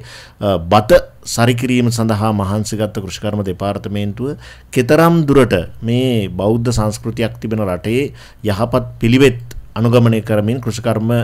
බත සරිකිරීම සඳහා මහන්සිගත් කෘෂිකර්ම දෙපාර්තමේන්තුව කෙතරම් දුරට මේ බෞද්ධ සංස්කෘතියක් තිබෙන රටේ යහපත් පිළිවෙත් අනුගමනය කරමින් කෘෂිකර්මය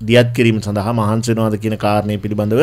දියත් කිරීම සඳහා මහන්සි වෙනවද කියන කාරණේ පිළිබඳව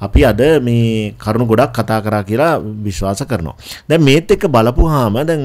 අපි අද මේ කරුණු ගොඩක් කතා කරා කියලා විශ්වාස කරනවා. දැන් මේත් එක්ක බලපුවාම දැන්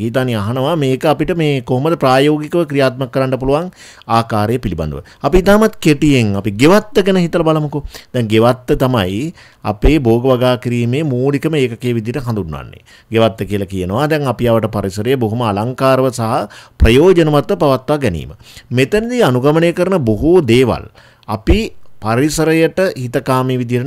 ගීතානි අහනවා මේක අපිට මේ කොහොමද ප්‍රායෝගිකව ක්‍රියාත්මක කරන්න පුළුවන් ආකාරය පිළිබඳව. අපි ඊටමත් කෙටියෙන් අපි ගෙවත්ත ගැන හිතලා බලමුකෝ. දැන් ගෙවත්ත තමයි අපේ භෝග වගා කිරීමේ මූලිකම ඒකකයේ විදිහට හඳුන්වන්නේ. ගෙවත්ත කියලා කියනවා දැන් අපි යවට පරිසරය බොහොම අලංකාරව සහ ප්‍රයෝජනවත්ව පවත්වා ගැනීම. මෙතනදී අනුගමනය කරන බොහෝ දේවල් දේවල් අපි පරිසරයට හිතකාමී විදිහට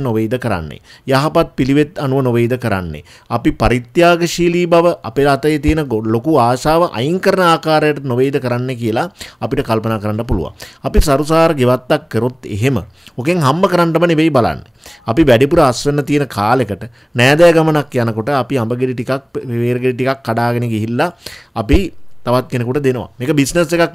නොවේද කරන්නේ. යහපත් පිළිවෙත් අනුව නොවේද කරන්නේ. අපි පරිත්‍යාගශීලී බව අපේ අතේ තියෙන ලොකු ආශාව අයින් කරන ආකාරයට නොවේද කරන්න කියලා අපිට කල්පනා කරන්න පුළුවන්. අපි සරුසාර ගෙවත්තක් කරොත් එහෙම ඔකෙන් හම්බ කරන්නම නෙවෙයි බලන්නේ. අපි වැඩිපුර අස්වන්න තියෙන කාලෙකට නෑදෑ ගමනක් යනකොට අපි අඹගෙඩි ටිකක් වේරගෙඩි ටිකක් කඩාගෙන ගිහිල්ලා අපි තවත් කෙනෙකුට දෙනවා. මේක බිස්නස් එකක්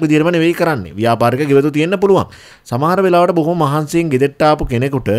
විදිහටම නෙවෙයි කරන්නේ. ව්‍යාපාරික ගෙවතු තියෙන්න පුළුවන්. සමහර වෙලාවට බොහොම මහන්සියෙන් ගෙදෙට්ට ආපු කෙනෙකුට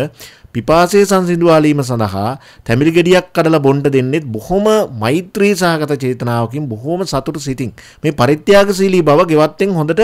පිපාසය සංසිඳුවාලීම සඳහා තැමිලි ගෙඩියක් කඩලා බොණ්ඩ දෙන්නෙත් බොහොම මෛත්‍රී සහගත චේතනාවකින් බොහොම සතුටු සිතින් මේ පරිත්‍යාගශීලී බව ගෙවත්තෙන් හොඳට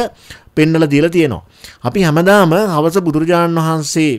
පෙන්නලා දීලා තියෙනවා. අපි හැමදාම හවස බුදුරජාණන් වහන්සේ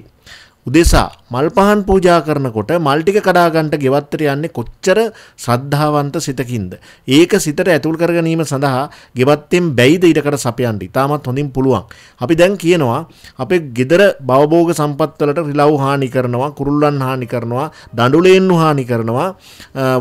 උදෙසා මල් පහන් පූජා කරනකොට මල් ටික කඩා ගන්නට ගෙවත්තට යන්නේ කොච්චර ශ්‍රද්ධාවන්ත සිතකින්ද. ඒක සිතට ඇතුල් කර ගැනීම සඳහා ගෙවත්තෙන් බැයිද ඉඩකට සපයන්න. ඉතාමත් හොඳින් පුළුවන්. අපි දැන් කියනවා අපේ ගෙදර භවභෝග සම්පත් වලට රිලව් හානි කරනවා, කුරුල්ලන් හානි කරනවා, දඬු ලේන්නු හානි කරනවා,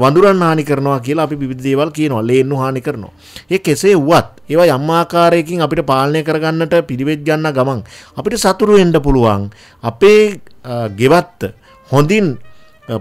වඳුරන් හානි කරනවා කියලා අපි විවිධ දේවල් කියනවා. ලේන්නු හානි කරනවා. ඒ කෙසේ වුවත් ඒවා යම් ආකාරයකින් අපිට පාලනය කරගන්නට පිළිවෙත් ගන්න ගමන් අපිට සතුරු වෙන්න පුළුවන්. අපේ ගෙවත්ත. හොඳින්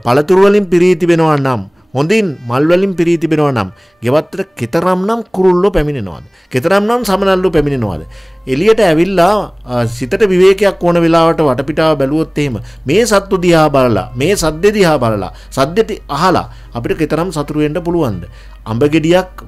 පළතුරුවලින් පිරී තිබෙනවා නම් හොඳින් මල්වලින් පිරී තිබෙනවා නම් ගෙවත්තට කෙතරම් නම් කුරුල්ලෝ පැමිණෙනවාද? කෙතරම් නම් සමනල්ලු පැමිණෙනවාද? එලියට ඇවිල්ලා සිතට විවේකයක් ඕන වෙලාවට වටපිටාව බැලුවොත් එහෙම මේ සත්තු දිහා බලලා මේ සද්ද දිහා බලලා සද්දෙට අහලා අපිට කෙතරම් සතුරු වෙන්න පුළුවන්ද? අඹ ගෙඩියක්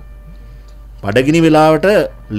බඩගිනි වෙලාවට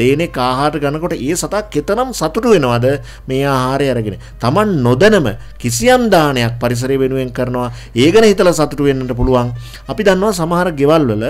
ලේනෙ ආහාර ගන්නකොට ඒ සතා කෙතරම් සතුටු වෙනවද මේ ආහාරය අරගෙන. Taman නොදැනම කිසියම් දානයක් පරිසරය වෙනුවෙන් කරනවා. ඒ ගැන හිතලා සතුටු වෙන්නට පුළුවන්. අපි දන්නවා සමහර ගෙවල් වල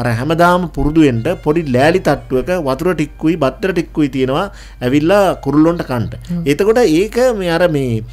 අර හැමදාම පුරුදු වෙන්න පොඩි ලෑලි තට්ටුවක වතුර ටික්කුයි බත්තර ටික්කුයි තියෙනවා. ඇවිල්ලා කුරුල්ලොන්ට කන්ට. එතකොට ඒක මේ අර මේ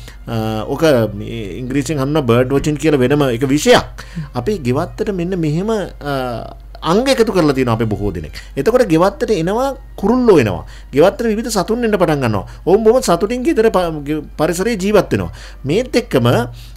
ඕක ඉංග්‍රීසියෙන් හන්න බර්ඩ් වොචින් කියලා වෙනම එක විෂයක්. අපි ගෙවත්තට මෙන්න මෙහෙම අංග එකතු කරලා තියෙනවා අපේ බොහෝ දෙනෙක්. එතකොට ගෙවත්තට එනවා කුරුල්ලෝ එනවා. ගෙවත්තට විවිධ සතුන් එන්න පටන් ගන්නවා. ඔවුන් බොහොම සතුටින් ගෙදර පරිසරයේ ජීවත් වෙනවා. මේත් එක්කම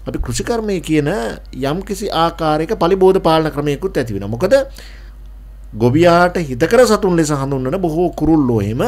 අපි කෘෂිකර්මය කියන යම්කිසි ආකාරයක පලිබෝධ පාලන ක්‍රමයකුත් ඇති වෙනවා. මොකද ගොවියාට හිතකර සතුන් ලෙස හඳුන්වන බොහෝ කුරුල්ලෝ එහෙම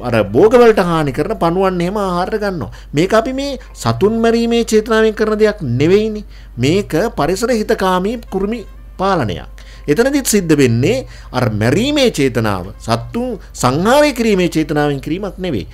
අර භෝගවලට හානි කරන පණුවන් එහෙම ආහාරට ගන්නවා. මේක අපි මේ සතුන් මැරීමේ චේතනාවෙන් කරන දෙයක් නෙවෙයිනේ. මේක පරිසර හිතකාමී කුරුමි පාලනයක්. එතනදිත් සිද්ධ වෙන්නේ අර මැරීමේ චේතනාව සත්තුන් සංහාරය කිරීමේ චේතනාවෙන් කිරීමක් නෙවෙයි.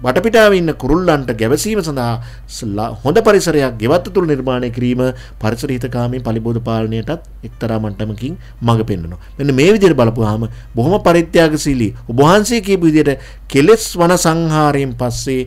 වටපිටාව ඉන්න කුරුල්ලන්ට ගැවසීම සඳහා හොඳ පරිසරයක් ගෙවත්ත තුළ නිර්මාණය කිරීම පරිසර හිතකාමී පලිබෝධ පාලනයටත් එක්තරා මට්ටමකින් මඟ පෙන්වනවා. මෙන්න මේ විදිහට බලපුවාම බොහොම පරිත්‍යාගශීලී ඔබ වහන්සේ කියපු විදිහට කෙලෙස් වන සංහාරයෙන් පස්සේ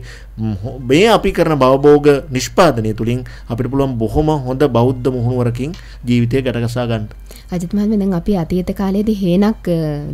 මේ අපි කරන භවභෝග නිෂ්පාදනය තුළින් අපිට පුළුවන් බොහොම හොඳ බෞද්ධ මුහුණුවරකින් ජීවිතය ගැටගසා ගන්න. අජත්මහත්ම දැන් අපි අතීත කාලයේදී හේනක්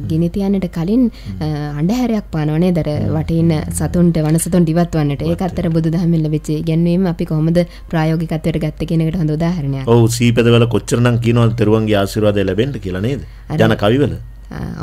ගිනි තියන්නට කලින් අන්ඩහැරයක් පානවනේ දර වටේන සතුන්ට වනසතුන් ඉවත් වන්නට ඒක අතර බුදුදහමෙන් ලැබිච්ච ඉගැන්වීම අපි කොහොමද ප්‍රායෝගිකත්වයට ගත්ත කියන එකට හොඳ උදාහරණයක්. ඔව් සීපදවල කොච්චරනම් කියනවද තෙරුවන්ගේ ආශිර්වාදය ලැබෙන්න කියලා නේද? ජන කවිවල.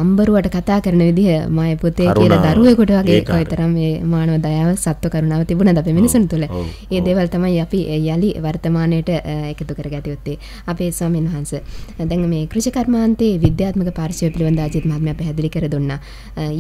අම්බරුවට කතා කරන විදිහ මය පුතේ කියලා දරුවෙකුට වගේ කොයිතරම් මේ මානව දයාව සත්ව කරුණාව තිබුණාද අපේ මිනිසුන් තුළ. ඒ දේවල් තමයි අපි යලි වර්තමානයට එකතු කරගත යුත්තේ. අපේ ස්වාමීන් වහන්සේ. දැන් මේ කෘෂි කර්මාන්තයේ විද්‍යාත්මක පාර්ශ්වය පිළිබඳ අජිත් මහත්මයා පැහැදිලි කර දුන්නා.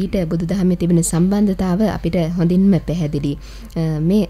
ඊට බුදුදහමේ තිබෙන සම්බන්ධතාව අපිට හොඳින්ම පැහැදිලි. මේ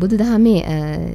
බුදුදහමේ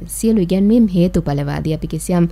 සියලු ඉගැන්වීම් හේතුඵලවාදී අපි කිසියම්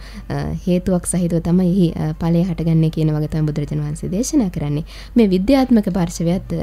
හේතුවක් සහිතව තමයි ඵලය හටගන්නේ කියන වගේ තමයි බුදුරජාණන් වහන්සේ දේශනා කරන්නේ. මේ විද්‍යාත්මක පාර්ශවයත්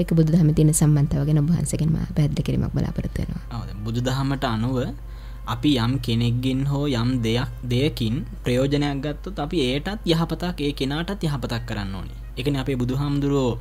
එක බුදුදහමේ තියෙන සම්බන්ධතාව ගැන ඔබ වහන්සේගෙන් මා පැහැදිලි කිරීමක් බලාපොරොත්තු වෙනවා. ඔව් බුදුදහමට අනුව අපි යම් කෙනෙක්ගෙන් හෝ යම් දෙයක් දෙයකින් ප්‍රයෝජනයක් ගත්තොත් අපි ඒටත් යහපතක් ඒ කෙනාටත් යහපතක් කරන්න ඕනේ. ඒකනේ අපේ බුදුහාමුදුරුවෝ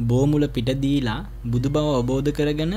බෝමුල පිට දීලා බුදු බව අවබෝධ කරගෙන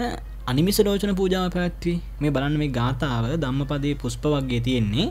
අනිමිස ලෝචන පූජාව පැවැත්වී මේ බලන්න මේ ගාථාව ධම්මපදයේ පුෂ්ප වර්ගයේ තියෙන්නේ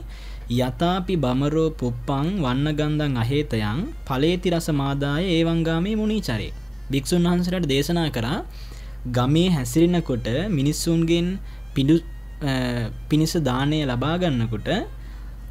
යතාපි බමරෝ පුප්පං වන්නගන්ධං අහේතයන් ඵලේති රස මාදාය ඒවංගාමේ මුනිචරේ. භික්ෂුන් වහන්සේලාට දේශනා කරා ගමේ හැසිරෙනකොට මිනිස්සුන්ගෙන් පිඩු පිණිස දාණය ලබා ගන්නකොට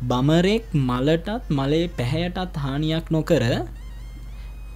බමරෙක් මලටත් මලේ පැහැයටත් හානියක් නොකර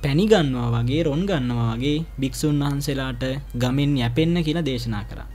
පැණි ගන්නවා වගේ රොන් ගන්නවා වගේ භික්ෂුන් වහන්සේලාට ගමෙන් යැපෙන්න කියලා දේශනා කරා.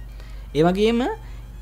ඒ වගේම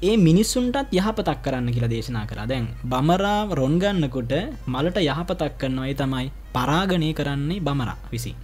ඒ මිනිස්සුන්ටත් යහපතක් කරන්න කියලා දේශනා කරා. දැන් බමරා රොන් ගන්නකොට මලට යහපතක් කරනවා ඒ තමයි පරාගණය කරන්නේ බමරා විසින්.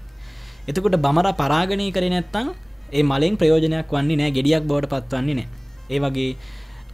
එතකොට බමරා පරාගණය කරේ නැත්තම් ඒ මලෙන් ප්‍රයෝජනයක් වන්නේ නැහැ, gediyak බවට පත්වන්නේ නැහැ. ඒ වගේ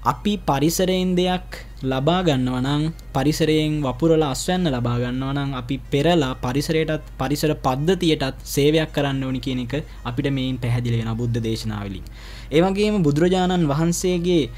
අපි පරිසරයෙන් දෙයක් ලබා ගන්නවා නම් පරිසරයෙන් වපුරලා අස්වැන්න ලබා ගන්නවා නම් අපි පෙරලා පරිසරයටත් පරිසර පද්ධතියටත් සේවයක් කරන්න ඕනි කියන එක අපිට මේන් පැහැදිලි වෙන බුද්ධ දේශනාවලින්. ඒ වගේම බුදුරජාණන් වහන්සේගේ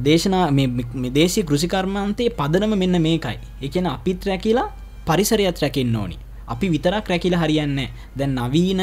දේශනා මේ දේශීය කෘෂිකර්මාන්තයේ පදනම මෙන්න මේකයි. ඒ කියන්නේ අපිත් රැකිලා පරිසරයත් රැකෙන්න ඕනි. අපි විතරක් රැකිලා හරියන්නේ දැන් නවීන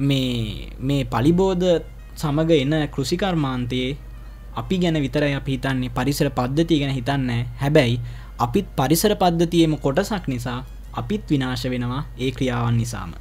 මේ මේ පලිබෝධ සමග එන කෘෂිකර්මාන්තයේ අපි ගැන විතරයි අපි හිතන්නේ පරිසර පද්ධතිය ගැන හිතන්නේ හැබැයි අපිත් පරිසර පද්ධතියේම කොටසක් නිසා අපිත් විනාශ වෙනවා ඒ ක්‍රියාවන් නිසාම.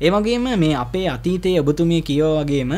ඒ වගේම මේ අපේ අතීතයේ ඔබතුමිය කියෝ වගේම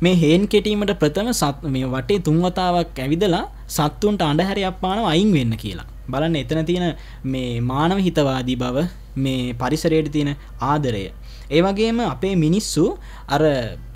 මේ හේන් කෙටීමට ප්‍රථම සත් මේ වටේ තුන් වතාවක් ඇවිදලා සත්තුන්ට අඳුරයක් පානව අයින් වෙන්න කියලා. බලන්න එතන තියෙන මේ මානව හිතවාදී බව මේ පරිසරයට තියෙන ආදරය. ඒ වගේම අපේ මිනිස්සු අර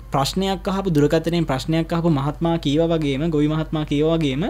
ප්‍රශ්නයක් අහපු දුරකථනයෙන් ප්‍රශ්නයක් අහපු මහත්මා කීව වගේම ගොවි මහත්මා කීව වගේම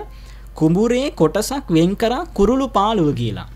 කුඹුරේ කොටසක් වෙන් කරා කුරුළු පාළුව කියලා.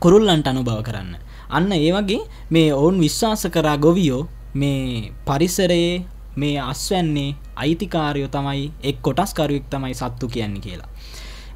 කුරුල්ලන්ට අනුභව කරන්න. අන්න ඒ වගේ මේ ඔවුන් විශ්වාස කරා ගොවියෝ මේ පරිසරයේ මේ අස්වැන්නේ අයිතිකාරයෝ තමයි එක් කොටස්කරුවෙක් තමයි සත්තු කියන්නේ කියලා.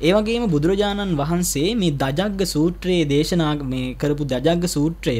ඒ වගේම බුදුරජාණන් වහන්සේ මේ දජග්ග සූත්‍රයේ දේශනා මේ කරපු දජග්ග සූත්‍රය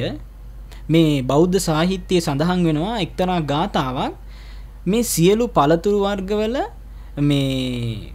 මේ බෞද්ධ සාහිත්‍යයේ සඳහන් වෙනවා එක්තරා ගාතාවක් මේ සියලු පළතුරු වර්ගවල මේ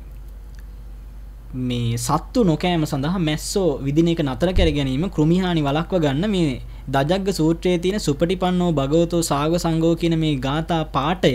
මේ සත්තු නොකෑම සඳහා මැස්සෝ විදින එක නතර කර ගැනීම කෘමිහානි වලක්ව ගන්න මේ දජග්ග සූත්‍රයේ තියෙන සුපටිපන්නෝ භගවතෝ සාග සංගෝ කියන මේ ගාථා පාඨය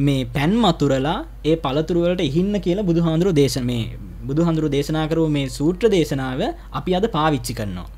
මේ පැන් මතුරලා ඒ පළතුරු වලට ඉහින්න කියලා බුදුහාඳුරු දේශ මේ බුදුහාඳුරු දේශනා කරපු මේ සූත්‍ර දේශනාව අපි අද පාවිච්චි කරනවා.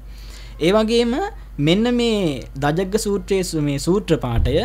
ඒ වගේම මෙන්න මේ දජග්ග සූත්‍රයේ මේ සූත්‍ර පාඨය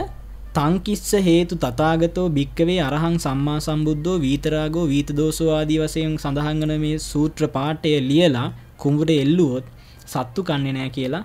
තංකිස්ස හේතු තථාගතෝ භික්කවේ අරහං සම්මා සම්බුද්ධෝ වීතරාගෝ වීතදෝසෝ ආදී වශයෙන් සඳහන් කරන මේ සූත්‍ර පාඨය ලියලා කුඹුරේ එල්ලුවොත් සත්තු කන්නේ නැහැ කියලා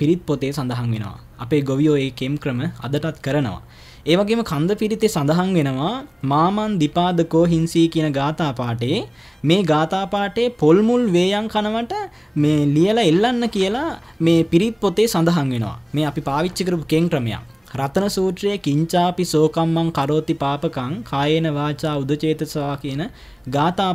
පිරිත් පොතේ සඳහන් වෙනවා. අපේ ගොවියෝ ඒ කෙම් ක්‍රම අදටත් කරනවා. ඒ වගේම කන්ද පිරිතේ සඳහන් වෙනවා මාමන් දිපාදකෝ හිංසී කියන ගාථා පාඨයේ මේ ගාථා පාඨයේ පොල්මුල් වේයන් කනවට මේ ලියලා එල්ලන්න කියලා මේ පිරිත් පොතේ සඳහන් වෙනවා. මේ අපි පාවිච්චි කරපු කෙම් ක්‍රමයක්. රතන සූත්‍රයේ කිංචාපි සෝකම්මං කරෝති පාපකං කායේන වාචා උදචේතසා කියන ගාථා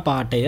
පාඨය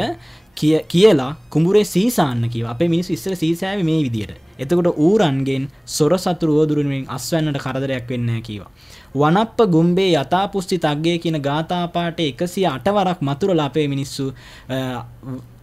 කියලා කුඹුරේ සීසාන්න කිව අපේ මිනිස්සු ඉස්සර සීසෑවේ මේ විදියට. එතකොට ඌරන්ගෙන් සොර සතුරු ඕදුරුවෙන් අස්වැන්නට කරදරයක් වෙන්නේ නැහැ කීවා. වනප්ප ගුම්බේ යථාපුස්ති තග්ගේ කියන ගාථා පාඨය 108 වරක් මතුරලා අපේ මිනිස්සු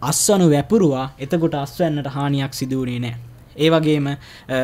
අස්වනු වැපුරුවා. එතකොට අස්වැන්නට හානියක් සිදු වුණේ නැහැ. ඒ වගේම අ,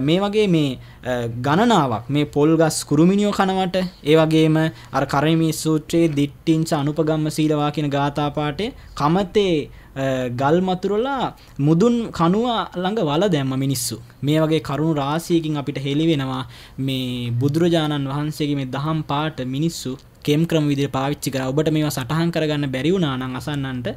මේ වගේ මේ අ, ගණනාවක් මේ පොල්ගස් කුරුමිනියෝ කනවට ඒ වගේම අර කරණීය සූත්‍රයේ දිට්ඨිංච අනුපගම්ම සීලවා කියන ගාථා පාඨය කමතේ අ, ගල් මතුරලා මුදුන් කනුව ළඟ වල දැම්ම මිනිස්සු. මේ වගේ කරුණු රාශියකින් අපිට හෙළි වෙනවා මේ බුදුරජාණන් වහන්සේගේ මේ දහම් පාට මිනිස්සු කෙම් ක්‍රම විදිහට පාවිච්චි කරා. ඔබට මේවා සටහන් කරගන්න බැරි වුණා නම් අසන්නන්ට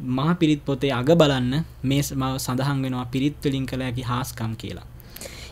මහා පිරිත් පොතේ අග බලන්න මේ මව සඳහන් වෙනවා පිරිත් වලින් කළ හැකි හාස්කම් කියලා.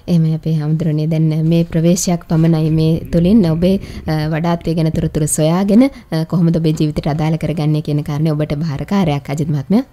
එහෙම අපේ හමුදුරනේ. දැන් මේ ප්‍රවේශයක් පමණයි මේ තුලින් ඔබේ අ, වඩාත් ඒ ගැන තොරතුරු සොයාගෙන කොහොමද ඔබේ ජීවිතයට අදාළ කරගන්නේ කියන කාරණේ ඔබට භාරකාරයක් අජිත් මහත්මයා.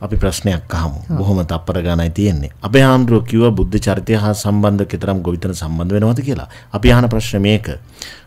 අපි ප්‍රශ්නයක් අහමු. බොහොම තප්පර ගණයි තියෙන්නේ. අපේ හාමුදුරුවෝ කිව්වා බුද්ධ චරිතය හා සම්බන්ධ කෙතරම් ගොවිතැන සම්බන්ධ වෙනවද කියලා. අපි අහන ප්‍රශ්න මේක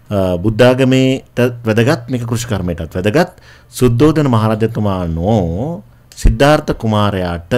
අ, බුද්ධාගමේට වැදගත් මේක කෘෂිකර්මයටත් වැදගත්. සුද්ධෝදන මහරජතුමා නෝ සිද්ධාර්ථ කුමාරයාට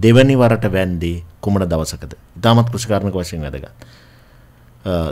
දෙවනි වරට වැන්දේ කුමන දවසකද? ඉතාමත් කෘෂිකර්මික වශයෙන් වැදගත්.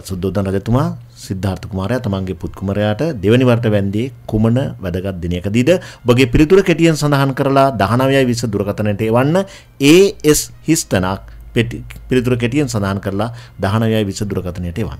සුද්ධෝදන රජතුමා සිද්ධාර්ථ කුමාරයා තමන්ගේ පුත් කුමරයාට දෙවනි වරට වැන්දේ කුමන වැදගත් දිනයකදීද? ඔබගේ පිළිතුර කෙටියෙන් සඳහන් කරලා 19 දුරකථනයට එවන්න. AS හිස්තනක් පෙටි පිළිතුර කෙටියෙන් සඳහන් කරලා 19 දුරකථනයට එවන්න.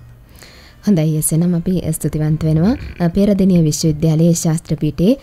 හොඳයි එසේනම් අපි ස්තුතිවන්ත වෙනවා අ, පේරදෙණිය විශ්වවිද්‍යාලයේ ශාස්ත්‍ර පීඨයේ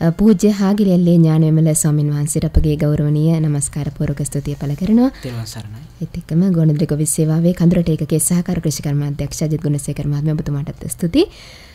අ, පූජ්‍ය හාගිරියල්ලේ ඥානවිමල ස්වාමින් වහන්සේට අපගේ ගෞරවනීය নমස්කාර පූර්වක ස්තුතිය පළ කරනවා. තෙරුවන් සරණයි ඒත් එක්කම ගොවි සේවාවේ කඳුරට ඒකකයේ සහකාර කෘෂිකර්ම අධ්‍යක්ෂ අජිත් ගුණසේකර මහත්මයා ඔබතුමාටත් ස්තුතියි.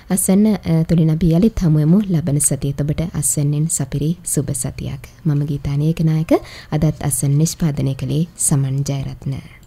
අසන්න තුලින් අපි යලිත් හමු වෙමු ලබන සතියේ ඔබට අසන්නෙන් සපිරි සුබ සතියක්. මම ගීතානේක නායක අදත් අසන් නිෂ්පාදනය කළේ සමන් ජයරත්න.